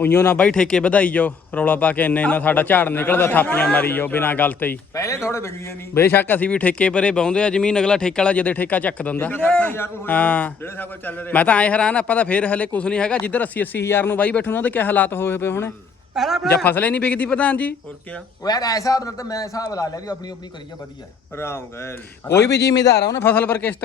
ਉਈਓ ਨਾ ਬਾਈ ਠੇਕੇ ਵਧਾਈ ਜਾਓ ਰੌਲਾ ਪਾ ਕੇ ਇੰਨੇ ਇੰਨਾ ਸਾਡਾ ਝਾੜ ਨਿਕਲਦਾ ਥਾਪੀਆਂ ਮਾਰੀ ਜਾਓ ਬਿਨਾਂ ਗੱਲ ਤੇ ਹੀ। ਪਹਿਲੇ ਥੋੜੇ ਵਿਕਦੀਆਂ ਨਹੀਂ। ਬੇਸ਼ੱਕ ਅਸੀਂ ਵੀ ਠੇਕੇ ਪਰੇ ਬਾਉਂਦੇ ਆ ਜ਼ਮੀਨ ਅਗਲਾ ਠੇਕੇ ਵਾਲਾ ਜਦੇ ਠੇਕਾ ਚੱਕ ਦਿੰਦਾ। ਹਾਂ। ਜਿਹੜੇ ਸਾਕੋ ਚੱਲ ਰਿਹਾ। ਮੈਂ ਤਾਂ ਐ ਹੈਰਾਨ ਆਪਾਂ ਤਾਂ ਫੇਰ ਹਲੇ ਕੁਝ ਨਹੀਂ ਹੈਗਾ ਜਿੱਧਰ 80 80 ਹਜ਼ਾਰ ਨੂੰ ਬਾਈ ਬੈਠੂ ਉਹਨਾਂ ਦੇ ਕੀ ਹਾਲਾਤ ਹੋਏ ਪਏ ਹੋਣੇ? ਪਹਿਲਾਂ ਜਾਂ ਫਸਲੇ ਨਹੀਂ ਵਿਕਦੀ ਪ੍ਰਧਾਨ ਜੀ? ਹੋਰ ਕੀ ਉਹ ਯਾਰ ਐਸਾ ਹਿਸਾਬ ਨਾਲ ਤਾਂ ਮੈਂ ਹਿਸਾਬ ਲਾ ਲਿਆ ਵੀ ਆਪਣੀ ਆਪਣੀ ਕਰੀਏ ਵਧੀਆ। ਆਰਾਮ ਗਏ ਕੋਈ ਵੀ ਜ਼ਿਮੀਦਾਰ ਆ ਉਹਨੇ ਫਸਲ ਪਰ ਕਿਸ਼ਤ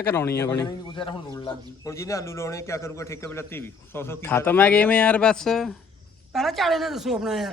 ਕਰਾਉਣੀ ਆ ਆਪਣੀ। ਨਹੀਂ ਹੁਣ ਰੋਣ ਲੱਗ ਗਈ। ਹੁਣ ਜਿਹਨੇ ਆਲੂ ਲਾਉਣੇ ਕੀ ਕਰੂਗਾ ਠੇਕੇ ਵੀ ਲੱਤੀ ਵੀ। 100 100 ਕੀ ਖਤਮ ਹੈ ਗੇਮ ਯਾਰ ਬਸ। ਪਹਿਲਾਂ ਚਾਲੇ ਨੇ ਦੱਸੋ ਆਪਣਾ ਯਾਰ।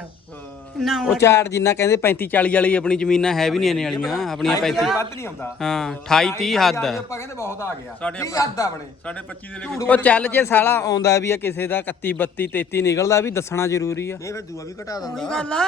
ਕਿੰਨਾ ਉਹ ਝਾੜ ਜਿੰਨਾ ਕਹਿੰਦੇ 35 40 ਵਾਲੀ ਆਪਣੀ ਜ਼ਮੀਨਾਂ ਹੈ ਵੀ ਨਹੀਂ ਇੰਨੇ ਵਾਲੀਆਂ ਆਪਣੀਆਂ 35 ਵੱਧ ਨਹੀਂ ਆਉਂਦਾ। ਹਾਂ 28 30 ਹੱਦ ਆ। ਆਪਾਂ ਕਹਿੰਦੇ ਬਹੁਤ ਆ ਗਿਆ। ਸਾਡੇ ਕੀ ਹੱਦ ਆ ਆਪਣੇ। ਸਾਡੇ 25 ਦੇ ਲੈ ਕੇ ਉਹ ਚੱਲ ਜੇ ਸਾਲਾ ਆਉਂਦਾ ਵੀ ਆ ਕਿਸੇ ਦਾ 31 32 33 ਨਿਕਲਦਾ ਵੀ ਦੱਸਣਾ ਜ਼ਰੂਰੀ ਆ। ਨਹੀਂ ਫਿਰ ਦੂਆ ਵੀ ਘਟਾ ਉਹੀ ਦਿੰਦਾ ਗੱਲ ਆ।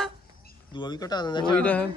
ਦੂਆ ਵੀ ਘਟਾ ਦਿੰਦਾ। ਉਹੀ ਤਾਂ ਹੈ।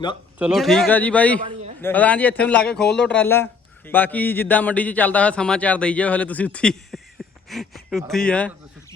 ਨਾ। ਚਲੋ ਠੀਕ ਆ ਜੀ ਬਾਈ। ਪ੍ਰਧਾਨ ਜੀ ਇੱਥੇ ਨੂੰ ਲਾ ਕੇ ਖੋਲ ਦਿਓ ਟਰਾਲਾ। ਬਾਕੀ ਜਿੱਦਾਂ ਮੰਡੀ 'ਚ ਚੱਲਦਾ ਹੋਇਆ ਸਮਾਚਾਰ ਦੇਈ ਜਾਓ ਹਲੇ ਤੁਸੀਂ ਉੱਥੀ ਉੱਥੀ ਆ।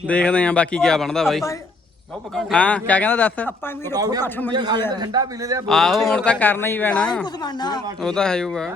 ਦੇਖਦੇ ਆ ਬਾਕੀ ਕੀ ਬਣਦਾ ਬਾਈ। ਹਾਂ ਕੀ ਕਹਿੰਦਾ ਦੱਸ? ਆਪਾਂ ਵੀ ਰੱਖੋ ਇਕੱਠ ਮੰਡੀ ਚ ਯਾਰ ਠੰਡਾ ਪੀ ਲੈਦੇ ਆਹੋ ਹੁਣ ਤਾਂ ਕਰਨਾ ਹੀ ਪੈਣਾ। ਬਣਨਾ। ਉਹ ਤਾਂ ਹੈ ਹੋਊਗਾ।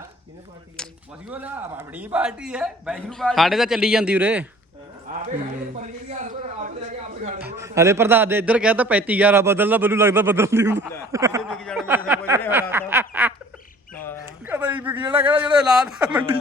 ਮਸੀਓ ਨਾ ਬੜੀ ਪਾਰਟੀ ਹੈ ਵੈਸ਼ਨੂ ਪਾਰਟੀ। ਸਾਡੇ ਤਾਂ ਚੱਲੀ ਜਾਂਦੀ ਉਰੇ। ਆਪੇ ਪਰ ਜਿਹੜੀ ਹੱਥ ਪਰ ਆਪੇ ਲੈ ਕੇ ਆਪੇ ਖਾਣੇ ਹਲੇ ਪ੍ਰਧਾਨ ਦੇ ਇੱਧਰ ਕਹਿੰਦਾ 35 11 ਬਦਲਦਾ ਮੈਨੂੰ ਲੱਗਦਾ ਬਦਲ ਨਹੀਂ ਹੁੰਦਾ ਇਹਦੇ ਵਿਕ ਜਾਣੇ ਮੇਰੇ ਸਭ ਜਿਹੜੇ ਹਾਲਾਤ ਆ। ਕਦੇ ਹੀ ਵਿਕ ਜਿਹੜਾ ਕਹਿੰਦਾ ਜਿਹੜੇ ਹਾਲਾਤ ਆ ਮੰਡੀ।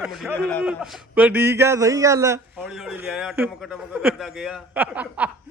ਜਿਹੜੇ ਮੰਡੀ ਦੇ ਹਾਲਾਤ ਆ ਪਰ ਠੀਕ ਆ ਸਹੀ ਗੱਲ ਆ ਹੌਲੀ ਹੌਲੀ ਲਿਆਇਆ ਟਮਕ ਟਮਕ ਕਰਦਾ ਗਿਆ।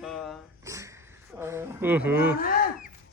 ਹਾਂ।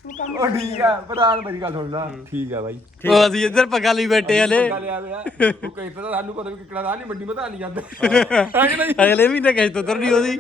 ਉਹ ਠੀਕ ਆ ਪ੍ਰਧਾਨ ਮੇਰੀ ਗੱਲ ਸੁਣ ਲਾ। ਠੀਕ ਆ ਬਾਈ। ਉਹ ਅਸੀਂ ਇੱਧਰ ਪੱਗਾ ਲਈ ਬੈਠੇ ਹਲੇ। ਗੱਲ ਆ ਵਿਆ ਉਹ ਕਹੀ ਤਾਂ ਸਾਨੂੰ ਪਤਾ ਵੀ ਕਿਕੜਾ ਦਾ ਨਹੀਂ ਮੰਡੀ ਮਧਾ ਨਹੀਂ ਜਾਂਦੇ। ਹੈ। ਕਿ ਨਹੀਂ ਅਗਲੇ ਮਹੀਨੇ ਕਿਸ਼ਤ ਉਤਰ ਨਹੀਂ ਉਹਦੀ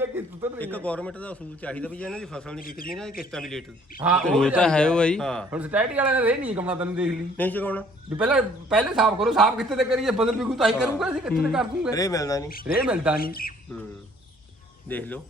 ਇੱਕ ਗਵਰਨਮੈਂਟ ਦਾ ਅਸੂਲ ਚਾਹੀਦਾ ਵੀ ਜੇ ਇਹਨਾਂ ਦੀ ਫਸਲ ਨਹੀਂ ਵਿਕਦੀ ਨਾ ਇਹ ਕਿਸ਼ਤਾਂ ਵੀ ਲੇਟ ਹਾਂ ਉਹ ਤਾਂ ਹੈ ਉਹ ਬਾਈ। ਹਾਂ। ਹੁਣ ਸਟੈਟੀ ਵਾਲਿਆਂ ਨੇ ਇਹ ਨਹੀਂ ਕਮਣਾ ਤੈਨੂੰ ਦੇਖ ਲਈ। ਨਹੀਂ ਚਕਾਉਣਾ ਵੀ ਪਹਿਲਾਂ ਪਹਿਲੇ ਸਾਫ਼ ਕਰੋ ਸਾਫ਼ ਕਿੱਥੇ ਤੇ ਕਰੀਏ? ਬਦਲ ਵੀ ਤਾਂ ਹੀ ਕਰੂੰਗਾ ਅਸੀਂ ਕਿੱਥੇ ਤੇ ਕਰ ਦੂੰਗੇ? ਰੇ ਮਿਲਦਾ ਨਹੀਂ ਰੇ ਮਿਲਦਾ ਨਹੀਂ ਹੂੰ ਦੇਖ ਲਓ।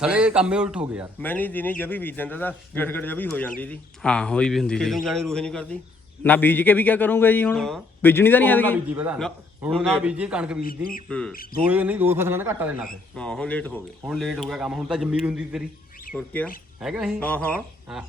ਸਾਲੇ ਕੰਮੇ ਉਲਟ ਹੋ ਗਏ ਯਾਰ। ਮੈਂ ਨਹੀਂ ਦਿਨੇ ਜਬੀ ਬੀਜ ਦਿੰਦਾ ਤਾਂ ਗੜ ਗੜ ਜਬੀ ਹੋ ਜਾਂਦੀ ਸੀ ਹਾਂ ਹੋਈ ਵੀ ਹੁੰਦੀ ਸੀ ਖੇਤੋਂ ਜਾਣੇ ਰੂਹੇ ਨਹੀਂ ਕਰਦੀ। ਨਾ ਬੀਜ ਕੇ ਵੀ ਕੀ ਕਰੂੰਗੇ ਜੀ ਹੁਣ? ਹਾਂ। ਬੀਜਣੀ ਤਾਂ ਨਹੀਂ ਹੁਣ ਨਾ ਆਦਗੀ ਬੀਜੀ ਪਤਾ ਨਾ। ਹੁਣ ਨਾ ਬੀਜੀ ਕਣਕ ਬੀਜਦੀ। ਹੂੰ। ਦੋ ਨਹੀਂ ਦੋ ਫਸਲਾਂ ਦਾ ਘਾਟਾ ਦੇਣਾ ਫਿਰ। ਹਾਂ ਹੁਣ ਲੇਟ ਹੋ ਗਏ। ਹੁਣ ਲੇਟ ਹੋ ਗਿਆ ਕੰਮ ਹੁਣ ਤਾਂ ਜੰਮੀ ਵੀ ਹੁੰਦੀ ਤੇਰੀ। ਹੋਰ ਕੀ ਆ? ਹੈ ਕਿ ਨਹੀਂ ਹਾਂ ਹਾਂ। ਹਾਂ।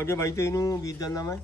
ਅੱਗੇ ਬਾਈ ਤੇ ਇਹਨੂੰ ਬੀਜ ਦਿੰਦਾ ਮੈਂ।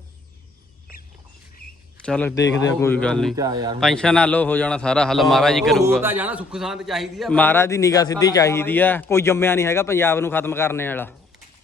ਚਲ ਦੇਖਦੇ ਆ ਕੋਈ ਗੱਲ ਨਹੀਂ ਪੈਨਸ਼ਨ ਨਾਲ ਹੋ ਜਾਣਾ ਸਾਰਾ ਹੱਲ ਮਹਾਰਾਜ ਹੀ ਕਰੂਗਾ। ਤਾਂ ਜਾਣਾ ਸੁੱਖ ਸ਼ਾਂਤ ਚਾਹੀਦੀ ਆ ਮਹਾਰਾਜ ਦੀ ਨਿਗਾਹ ਸਿੱਧੀ ਚਾਹੀਦੀ ਆ। ਕੋਈ ਜੰਮਿਆ ਨਹੀਂ ਹੈਗਾ ਪੰਜਾਬ ਨੂੰ ਖਤਮ ਕਰਨੇ ਵਾਲਾ।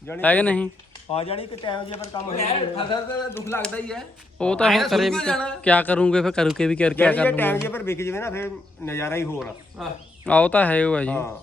ਜਾਣੀ ਹੈ ਕਿ ਨਹੀਂ? ਆ ਜਾਣੀ ਕਿ ਟਾਈਮ ਜੇ ਪਰ ਕੰਮ ਹੋ ਯਾਰ ਫਸਲ ਦਾ ਦੁੱਖ ਲੱਗਦਾ ਹੀ ਹੈ। ਉਹ ਤਾਂ ਹੁਣ ਕਰੇ ਜਾਣਾ। ਕਿਆ ਕਰੂੰਗੇ ਫਿਰ ਕਰੂ ਕੇ ਵੀ ਕਰ ਕਿਆ ਜਾਣੀ ਕਰ ਜੇ ਟਾਈਮ ਜੇ ਪਰ ਵਿਕ ਜਵੇ ਨਾ ਫਿਰ ਨਜ਼ਾਰਾ ਹੀ ਹੋਰ ਆ। ਆ ਉਹ ਤਾਂ ਹੈ ਉਹ ਆ ਜੀ। ਹਾਂ।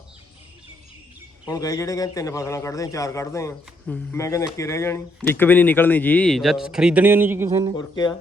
ਹੁਣ ਗਏ ਜਿਹੜੇ ਕਹਿੰਦੇ ਤਿੰਨ ਫਸਲਾਂ ਕੱਢਦੇ ਆ, ਚਾਰ ਕੱਢਦੇ ਆ। ਮੈਂ ਕਹਿੰਦਾ ਇੱਕੇ ਰਹਿ ਜਾਣੀ। ਇੱਕ ਵੀ ਨਹੀਂ ਨਿਕਲਣੀ ਜੀ ਜਦ ਖਰੀਦਣੀ ਨਹੀਂ ਜੀ ਕਿਸੇ ਨੇ। ਹੋਰ ਕੀ ਆ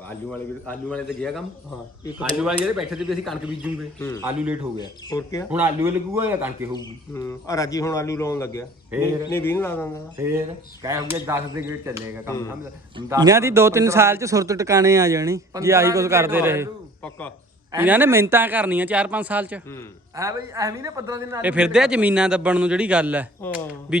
ਆਲੂ ਵਾਲੇ ਆਲੂ ਵਾਲੇ ਤੇ ਗਿਆ ਕੰਮ? ਹਾਂ। ਇੱਕ ਆਲੂ ਵਾਲੇ ਜਿਹੜੇ ਬੈਠੇ ਤੇ ਵੀ ਅਸੀਂ ਕਣਕ ਬੀਜੂਗੇ ਆਲੂ ਲੇਟ ਹੋ ਗਿਆ। ਹੋਰ ਕੀ ਆ? ਹੁਣ ਆਲੂ ਹੀ ਲੱਗੂਗਾ ਜਾਂ ਕਣਕੇ ਹੋਊਗੀ? ਹੂੰ। ਆ ਰਾਜੀ ਹੁਣ ਆਲੂ ਲਾਉਣ ਲੱਗਿਆ। ਫੇਰ? ਨਹੀਂ ਵੀ ਨੀ ਲਾ ਦਿੰਦਾ। ਫੇਰ? ਕਹਿ ਹੋ ਗਿਆ 10 ਦੇ ਗੇਟ ਚੱਲੇਗਾ ਕੰਮ ਸਮਝ ਇਹਨਾਂ ਦੀ 2-3 ਸਾਲ ਚ ਸੁਰਤ ਟਿਕਾਣੇ ਆ ਜਾਣੀ ਜੇ ਆਹੀ ਕੁਝ ਕਰਦੇ ਰਹੇ। ਪੱਕਾ। ਇਹਨਾਂ ਨੇ ਮਿਹਨਤਾਂ ਕਰਨੀਆਂ 4-5 ਸਾਲ ਚ। ਹੂੰ। ਐ ਬਈ ਐਵੇਂ ਨੇ 15 ਦਿਨ ਨਾਲ ਇਹ ਫਿਰਦੇ ਆ ਜ਼ਮੀਨਾਂ ਦੱਬਣ ਨੂੰ ਜਿਹੜੀ ਗੱਲ ਹੈ ਹਾਂ। ਵੀ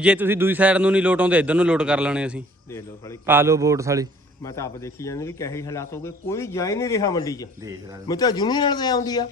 ਜੇ ਤੁਸੀਂ ਦੂਜੀ ਸਾਈਡ ਨੂੰ ਨਹੀਂ ਲੋਟ ਆਉਂਦੇ ਇੱਧਰ ਨੂੰ ਲੋਟ ਕਰ ਲੈਣੇ ਅਸੀਂ। ਦੇਖ ਲਓ ਸਾਲੀ। ਪਾ ਲਓ ਵੋਟ ਸਾਲੀ। ਮੈਂ ਤਾਂ ਆਪ ਦੇਖੀ ਜਾਂਦੀ ਵੀ ਕਿਹੋ ਹਾਲਾਤ ਹੋ ਗਏ। ਕੋਈ ਜਾ ਹੀ ਨਹੀਂ ਰਿਹਾ ਮੰਡੀ 'ਚ। ਦੇਖ ਲੈ। ਮੈਂ ਤਾਂ ਯੂਨੀਅਨ ਤੇ ਆਉਂਦੀ ਆ।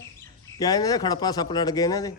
ਕਿਆ ਇਹਨਾਂ ਦੇ ਖੜਪਾ ਸੱਪ ਲੜ ਗਏ ਇਹਨਾਂ ਦੇ।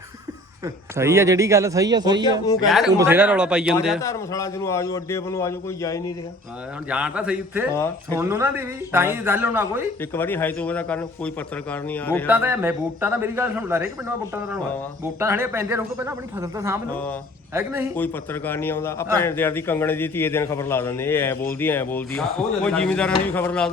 ਸਹੀ ਆ ਜਿਹੜੀ ਗੱਲ ਸਹੀ ਆ ਸਹੀ ਆ। ਉਹ ਉਹ ਬਥੇਰਾ ਰੌਲਾ ਪਾਈ ਜਾਂਦੇ ਆ। ਆ ਧਰਮਸ਼ਾਲਾ ਚ ਨੂੰ ਆਜੋ ਅੱਡੇ ਨੂੰ ਆਜੋ ਕੋਈ ਜਾ ਹੀ ਨਹੀਂ ਰਿਹਾ। ਹਾਂ, ਹੁਣ ਜਾਣ ਤਾਂ ਸਹੀ ਉੱਥੇ ਹਾਂ। ਸੁਣ ਨੂੰ ਨਾ ਦੇਵੀ ਤਾਂ ਹੀ ਗੱਲ ਹੋਣਾ ਕੋਈ। ਇੱਕ ਵਾਰੀ ਹਾਈ ਤੋਂ ਉਹਦਾ ਕਰਨ ਕੋਈ ਪੱਤਰਕਾਰ ਨਹੀਂ ਆ ਰਿਹਾ। ਵੋਟਾਂ ਦਾ ਮੈਂ ਵੋਟਾਂ ਦਾ ਮੇਰੀ ਗੱਲ ਸੁਣ ਲੈ ਰੇਕ ਪਿੰਡਾਂ ਵੋਟਾਂ ਦਾ ਰੌਲਾ। ਵੋਟਾਂ ਹਲੇ ਪੈਂਦੇ ਰਹੋ ਪਹਿਲਾਂ ਆਪਣੀ ਫਸਲ ਤਾਂ ਸਾਂਭ ਲਓ। ਹਾਂ। ਹੈ ਕਿ ਨਹੀਂ? ਕੋਈ ਪੱਤਰਕਾਰ ਨਹੀਂ ਆਉਂਦਾ। ਆ ਭੈਣ ਦੇ ਦੀ ਕੰਗਣੇ ਦੀ ਤੀਏ ਦਿਨ ਖਬਰ ਲਾ ਦਿੰਦੇ ਇਹ ਐ ਬੋਲਦੀ ਐ ਬੋਲਦੀ। ਆ ਕੋਈ ਜ਼ਿਮੀਂਦਾਰਾਂ ਦੀ ਵੀ ਖਬਰ ਲਾ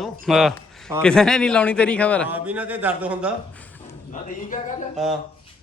ਹਾਂ ਕਿਸੇ ਨੇ ਨਹੀਂ ਲਾਉਣੀ ਤੇਰੀ ਖਬਰ। ਆ ਵੀ ਨਾ ਤੇ ਦਰਦ ਹੁੰਦਾ। ਨਾ ਠੀਕ ਹੈ ਗੱਲ ਹਾਂ।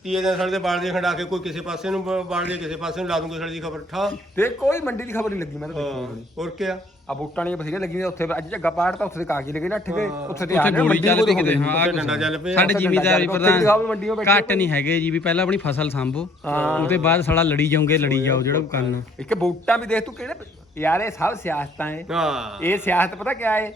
ਤੀਏ ਦਿਨ ਸਾਡੇ ਦੇ ਬਾਲ ਦੇ ਖੰਡਾ ਕੇ ਕੋਈ ਕਿਸੇ ਪਾਸੇ ਨੂੰ ਬ- ਬਾਲ ਦੇ ਕਿਸੇ ਪਾਸੇ ਨੂੰ ਲਾ ਦੂੰਗੇ ਸਾਡੀ ਦੀ ਖਬਰ ਠਾ ਤੇ ਕੋਈ ਮੰਡੀ ਦੀ ਖਬਰ ਨਹੀਂ ਲੱਗੀ ਮੈਂ ਤਾਂ ਦੇਖੀ ਹੋਰ ਕੀ ਆ ਆ ਵੋਟਾਂ ਨੇ ਬਥੇਰੀਆਂ ਲੱਗੀਆਂ ਉੱਥੇ ਅੱਜ ਝੱਗਾ ਪਾੜ ਤਾਂ ਉੱਥੇ ਕਾਗਜ਼ ਲੱਗੇ ਨੱਠ ਗਏ ਉੱਥੇ ਤੇ ਆ ਉੱਥੇ ਗਏ, ਗੋਲੀ ਮੰਡੀ ਚੱਲਦੀ ਕੋਲ ਕਿਤੇ ਹਾਂ ਕੁਛ। ਡੰਡਾ ਚੱਲ ਪਿਆ। ਸਾਡੇ ਜ਼ਿਮੀਦਾਰੀ ਵੀ ਪ੍ਰਧਾਨ ਬੈਠੇ ਘੱਟ ਨਹੀਂ ਹੈਗੇ ਜੀ ਵੀ ਪਹਿਲਾਂ ਆਪਣੀ ਫਸਲ ਸੰਭੋ ਉਹਦੇ ਬਾਅਦ ਸਾਲਾ ਲੜੀ ਜਾਓਗੇ ਲੜੀ ਜਾਓ ਜਿਹੜਾ ਕਰਨਾ ਇੱਕ ਵੋਟਾਂ ਵੀ ਦੇਖ ਤੂੰ ਕਿਹੜੇ ਯਾਰ ਇਹ ਸਭ ਸਿਆਸਤਾਂ ਏ। ਹਾਂ। ਇਹ ਸਿਆਸਤ ਪਤਾ ਕਿਆ ਏ?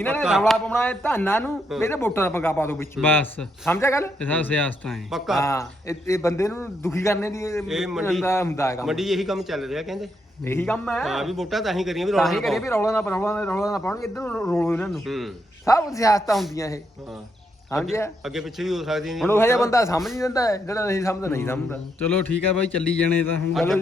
ਇਹਨਾਂ ਨੇ ਰੌਲਾ ਪਾਉਣਾ ਹੈ ਧਾਨਾਂ ਨੂੰ ਇਹਦੇ ਵੋਟਾਂ ਦਾ ਪੰਗਾ ਪਾ ਦੋ ਵਿੱਚ। ਬਸ। ਸਮਝਿਆ ਗੱਲ? ਇਹ ਸਭ ਸਿਆਸਤਾਂ ਹੈ ਪੱਕਾ। ਹਾਂ ਇਹ ਇਹ ਬੰਦੇ ਨੂੰ ਦੁਖੀ ਕਰਨੇ ਦੀ ਇਹ ਮੰਡੀ- ਦਾ ਹੁੰਦਾ ਹੈ ਕੰਮ। ਮੰਡੀ ਇਹੀ ਕੰਮ ਚੱਲ ਰਿਹਾ ਕਹਿੰਦੇ। ਇਹੀ ਕੰਮ ਹੈ। ਹਾਂ ਵੀ ਵੋਟਾਂ ਤਾਂ ਹੀ ਕਰੀਆਂ ਵੀ ਰੌਲਾ ਹੀ ਨਾ ਕਰੇ ਵੀ ਰੌਲਾ ਨਾ ਰੌਲਾ ਨਾ ਰੌਲਾ ਨਾ ਪਾਉਣ ਇੱਧਰ ਰੋਲੋ ਇਹਨਾਂ ਨੂੰ। ਹੂੰ। ਸਭ ਸਿਆਸਤਾਂ ਹੁੰਦੀਆਂ ਇਹ। ਹਾਂ। ਸਮਝਿਆ ਅੱਗੇ ਪਿੱਛੇ ਵੀ ਹੋ ਸਕਦੀਆਂ ਹੁਣ ਉਹ ਜਿਹਾ ਬੰਦਾ ਸਮਝ ਨਹੀਂ ਦਿੰਦਾ ਹੈ, ਜਿਹੜਾ ਨਹੀਂ ਸਮਝਦਾ ਨਹੀਂ ਸਮਝਦਾ। ਚਲੋ ਠੀਕ ਆ ਬਾਈ ਚੱਲੀ ਜਾਣੇ ਤਾਂ ਹੁਣ। ਅੱਗੇ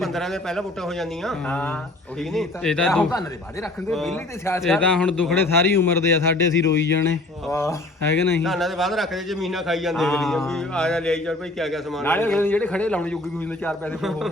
15 ਦਿਨ ਪਹਿਲਾਂ ਵੋਟਾਂ ਹੋ ਜਾਂਦੀਆਂ। ਹਾਂ। ਠੀਕ ਨਹੀਂ? ਇਹ ਤਾਂ ਹੁਣ ਧੰਨ ਦੇ ਵਾਦੇ ਰੱਖਣਗੇ ਬਿੱਲੀ ਤੇ ਸਿਆਸਤ ਇਹ ਤਾਂ ਹੁਣ ਦੁਖੜੇ ਸਾਰੀ ਉਮਰ ਦੇ ਆ ਸਾਡੇ ਅਸੀਂ ਰੋਈ ਜਾਣੇ। ਹਾਂ। ਹੈ ਕਿ ਨਹੀਂ? ਧਾਨਾਂ ਦੇ ਬਾਅਦ ਰੱਖਦੇ ਜੇ ਮਹੀਨਾ ਖਾਈ ਜਾਂਦੇ ਅਗਲੀ ਵੀ ਆ ਜਾ ਲੈ ਚੱਲ ਭਾਈ ਕਿਆ ਕਿਆ ਸਮਾਨ ਨਾਲੇ ਅਗਲੇ ਜਿਹੜੇ ਖੜੇ ਲਾਉਣੇ ਜੋਗੇ ਵੀ ਹੁੰਦੇ ਚਾਰ ਪੈਸੇ ਫਿਰ ਹੋਰ।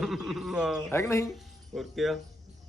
ਹਾਂ, ਹੈ ਕਿ ਨਹੀਂ? ਹੋਰ ਕਿਆ?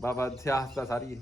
ਬਾਬਾ ਸਿਆਸਤ ਆ ਸਾਰੀ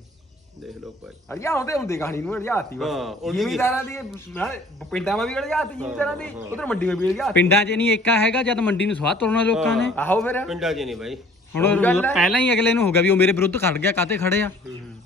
ਦੇਖ ਲਓ ਭਾਈ। ਅੜਿਆ ਆਉਂਦੇ ਹੁੰਦੇ ਕਹਾਣੀ ਨੂੰ ਅੜਿਆਤੀ ਹਾਂ, ਬਸ ਉਲਟੀ ਜ਼ਿਮੀਦਾਰਾਂ ਦੀ ਨਾਲੇ ਪਿੰਡਾਂ ਮਾ ਵੀ ਅੜਿਆਤੀ ਜ਼ਿਮੀਦਾਰਾਂ ਦੀ ਉਧਰ ਮੰਡੀ ਮਾ ਵੀ ਅੜਿਆਤੀ ਪਿੰਡਾਂ 'ਚ ਨਹੀਂ ਏਕਾ ਹੈਗਾ ਜਦ ਮੰਡੀ ਨੂੰ ਸਵਾਹ ਤੋੜਨਾ ਲੋਕਾਂ ਨੇ। ਆਹੋ ਫਿਰ। ਪਿੰਡਾਂ 'ਚ ਨਹੀਂ ਭਾਈ ਹੁਣ ਉਹ ਪਹਿਲਾਂ ਹੀ ਅਗਲੇ ਨੂੰ ਹੋ ਗਿਆ ਵੀ ਉਹ ਮੇਰੇ ਵਿਰੁੱਧ ਖੜ ਗਿਆ ਕਾਤੇ ਖੜੇ ਆ?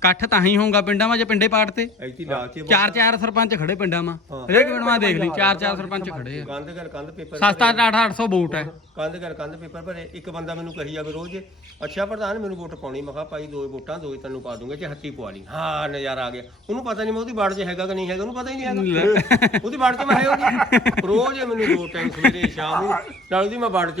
ਇਕੱਠ ਤਾਂ ਹੀ ਹੋਊਗਾ ਪਿੰਡਾਂ ਜੇ ਪਿੰਡੇ ਪਾੜ ਤੇ। ਐਤੀ ਚਾਰ ਚਾਰ ਸਰਪੰਚ ਖੜੇ ਪਿੰਡਾਂ 'ਮਾ ਹਰੇਕ ਪਿੰਡਾਂ ਦੇਖ ਲਈ ਚਾਰ ਚਾਰ ਸਰਪੰਚ ਖੜੇ ਆ। ਕੰਧ ਕਰ ਕੰਧ ਪੇਪਰ ਸਸਤਾ 8-800 ਵੋਟ ਹੈ। ਕੰਧ ਕਰ ਕੰਧ ਪੇਪਰ ਭਰੇ। ਇੱਕ ਬੰਦਾ ਮੈਨੂੰ ਕਹੀ ਜਾਵੇ ਰੋਜ਼ ਅੱਛਾ ਪ੍ਰਧਾਨ ਮੈਨੂੰ ਵੋਟ ਪਾਉਣੀ ਮੈਂ ਕਿਹਾ ਭਾਈ ਦੋ ਵੋਟਾਂ ਦੋ ਹੀ ਤੈਨੂੰ ਪਾ ਦੂੰਗਾ ਜੇ ਹੱਥੀ ਪਵਾ ਲਈ। ਹਾਂ ਨਜ਼ਾਰਾ ਆ ਗਿਆ। ਉਹਨੂੰ ਪਤਾ ਨਹੀਂ ਮੈਂ ਉਹਦੀ ਬਾੜ 'ਚ ਹੈਗਾ ਕਿ ਨਹੀਂ ਹੈਗਾ ਉਹਨੂੰ ਪਤਾ ਹੀ ਨਹੀਂ ਹੈਗਾ। ਉਹਦੀ ਬਾੜ 'ਚ ਮੈਂ ਹੈ ਉਹਦੀ। ਰੋਜ਼ ਇਹ ਮੈਨੂੰ ਦੋ ਟਾਈਮ ਸਵੇਰੇ ਸ਼ਾਮ ਨੂੰ ਨਾਲ ਉਹਦੀ ਮੈਂ ਬਾੜ 'ਚ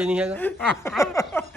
ਨਹੀਂ ਹੈਗਾ।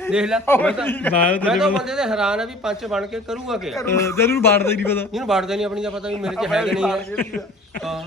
ਦੇਖ ਲੈ ਮੈਂ ਤਾਂ ਮੈਂ ਤਾਂ ਬੰਦੇ ਦੇ ਹੈਰਾਨ ਆ ਵੀ ਪੰਚ ਬਣ ਕੇ ਕਰੂਗਾ ਕਿ ਜਰੂਰ। ਬਾੜਦਾ ਹੀ ਨਹੀਂ ਪਤਾ। ਇਹਨੂੰ ਬਾੜਦਾ ਨਹੀਂ ਆਪਣੀ ਦਾ ਪਤਾ ਵੀ ਮੇਰੇ 'ਚ ਹੈ। ਕਿ ਨਹੀਂ ਹੈ। ਹਾਂ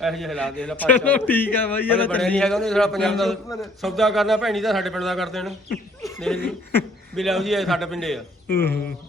ਇਹੋ ਜਿਹੇ ਹਾਲਾਤ ਦੇਖ ਲੈ ਪੰਚ ਚਲੋ ਠੀਕ ਆ ਬਾਈ ਇਹ ਬਣਿਆ ਨਹੀਂ ਹੈਗਾ ਉਹਨੇ ਸਾਡਾ ਪੰਜਾਬ ਦਾ ਸੌਦਾ ਕਰਨਾ ਭੈਣੀ ਦਾ ਸਾਡੇ ਪਿੰਡ ਦਾ ਕਰ ਦੇਣ। ਦੇਖ ਲਈ। ਵੀ ਲਓ ਜੀ ਇਹ ਸਾਡੇ ਪਿੰਡੇ ਆ।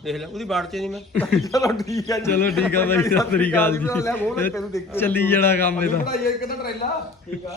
ਦੇਖ ਲੈ ਉਹਦੀ ਬਾੜ ਚ ਨਹੀਂ ਮੈਂ। ਚਲੋ ਠੀਕ ਹੈ ਚਲੋ ਠੀਕ ਆ ਬਾਈ ਸਤਿ ਸ੍ਰੀ ਅਕਾਲ ਜੀ। ਲੈ ਬੋਲ ਤੈਨੂੰ ਦੇਖ। ਚੱਲੀ ਜਾਣਾ ਕੰਮ ਇਹਦਾ। ਪੜਾਈ ਇੱਕ ਤਾਂ ਟਰੇਲਾ। ਠੀਕ ਆ।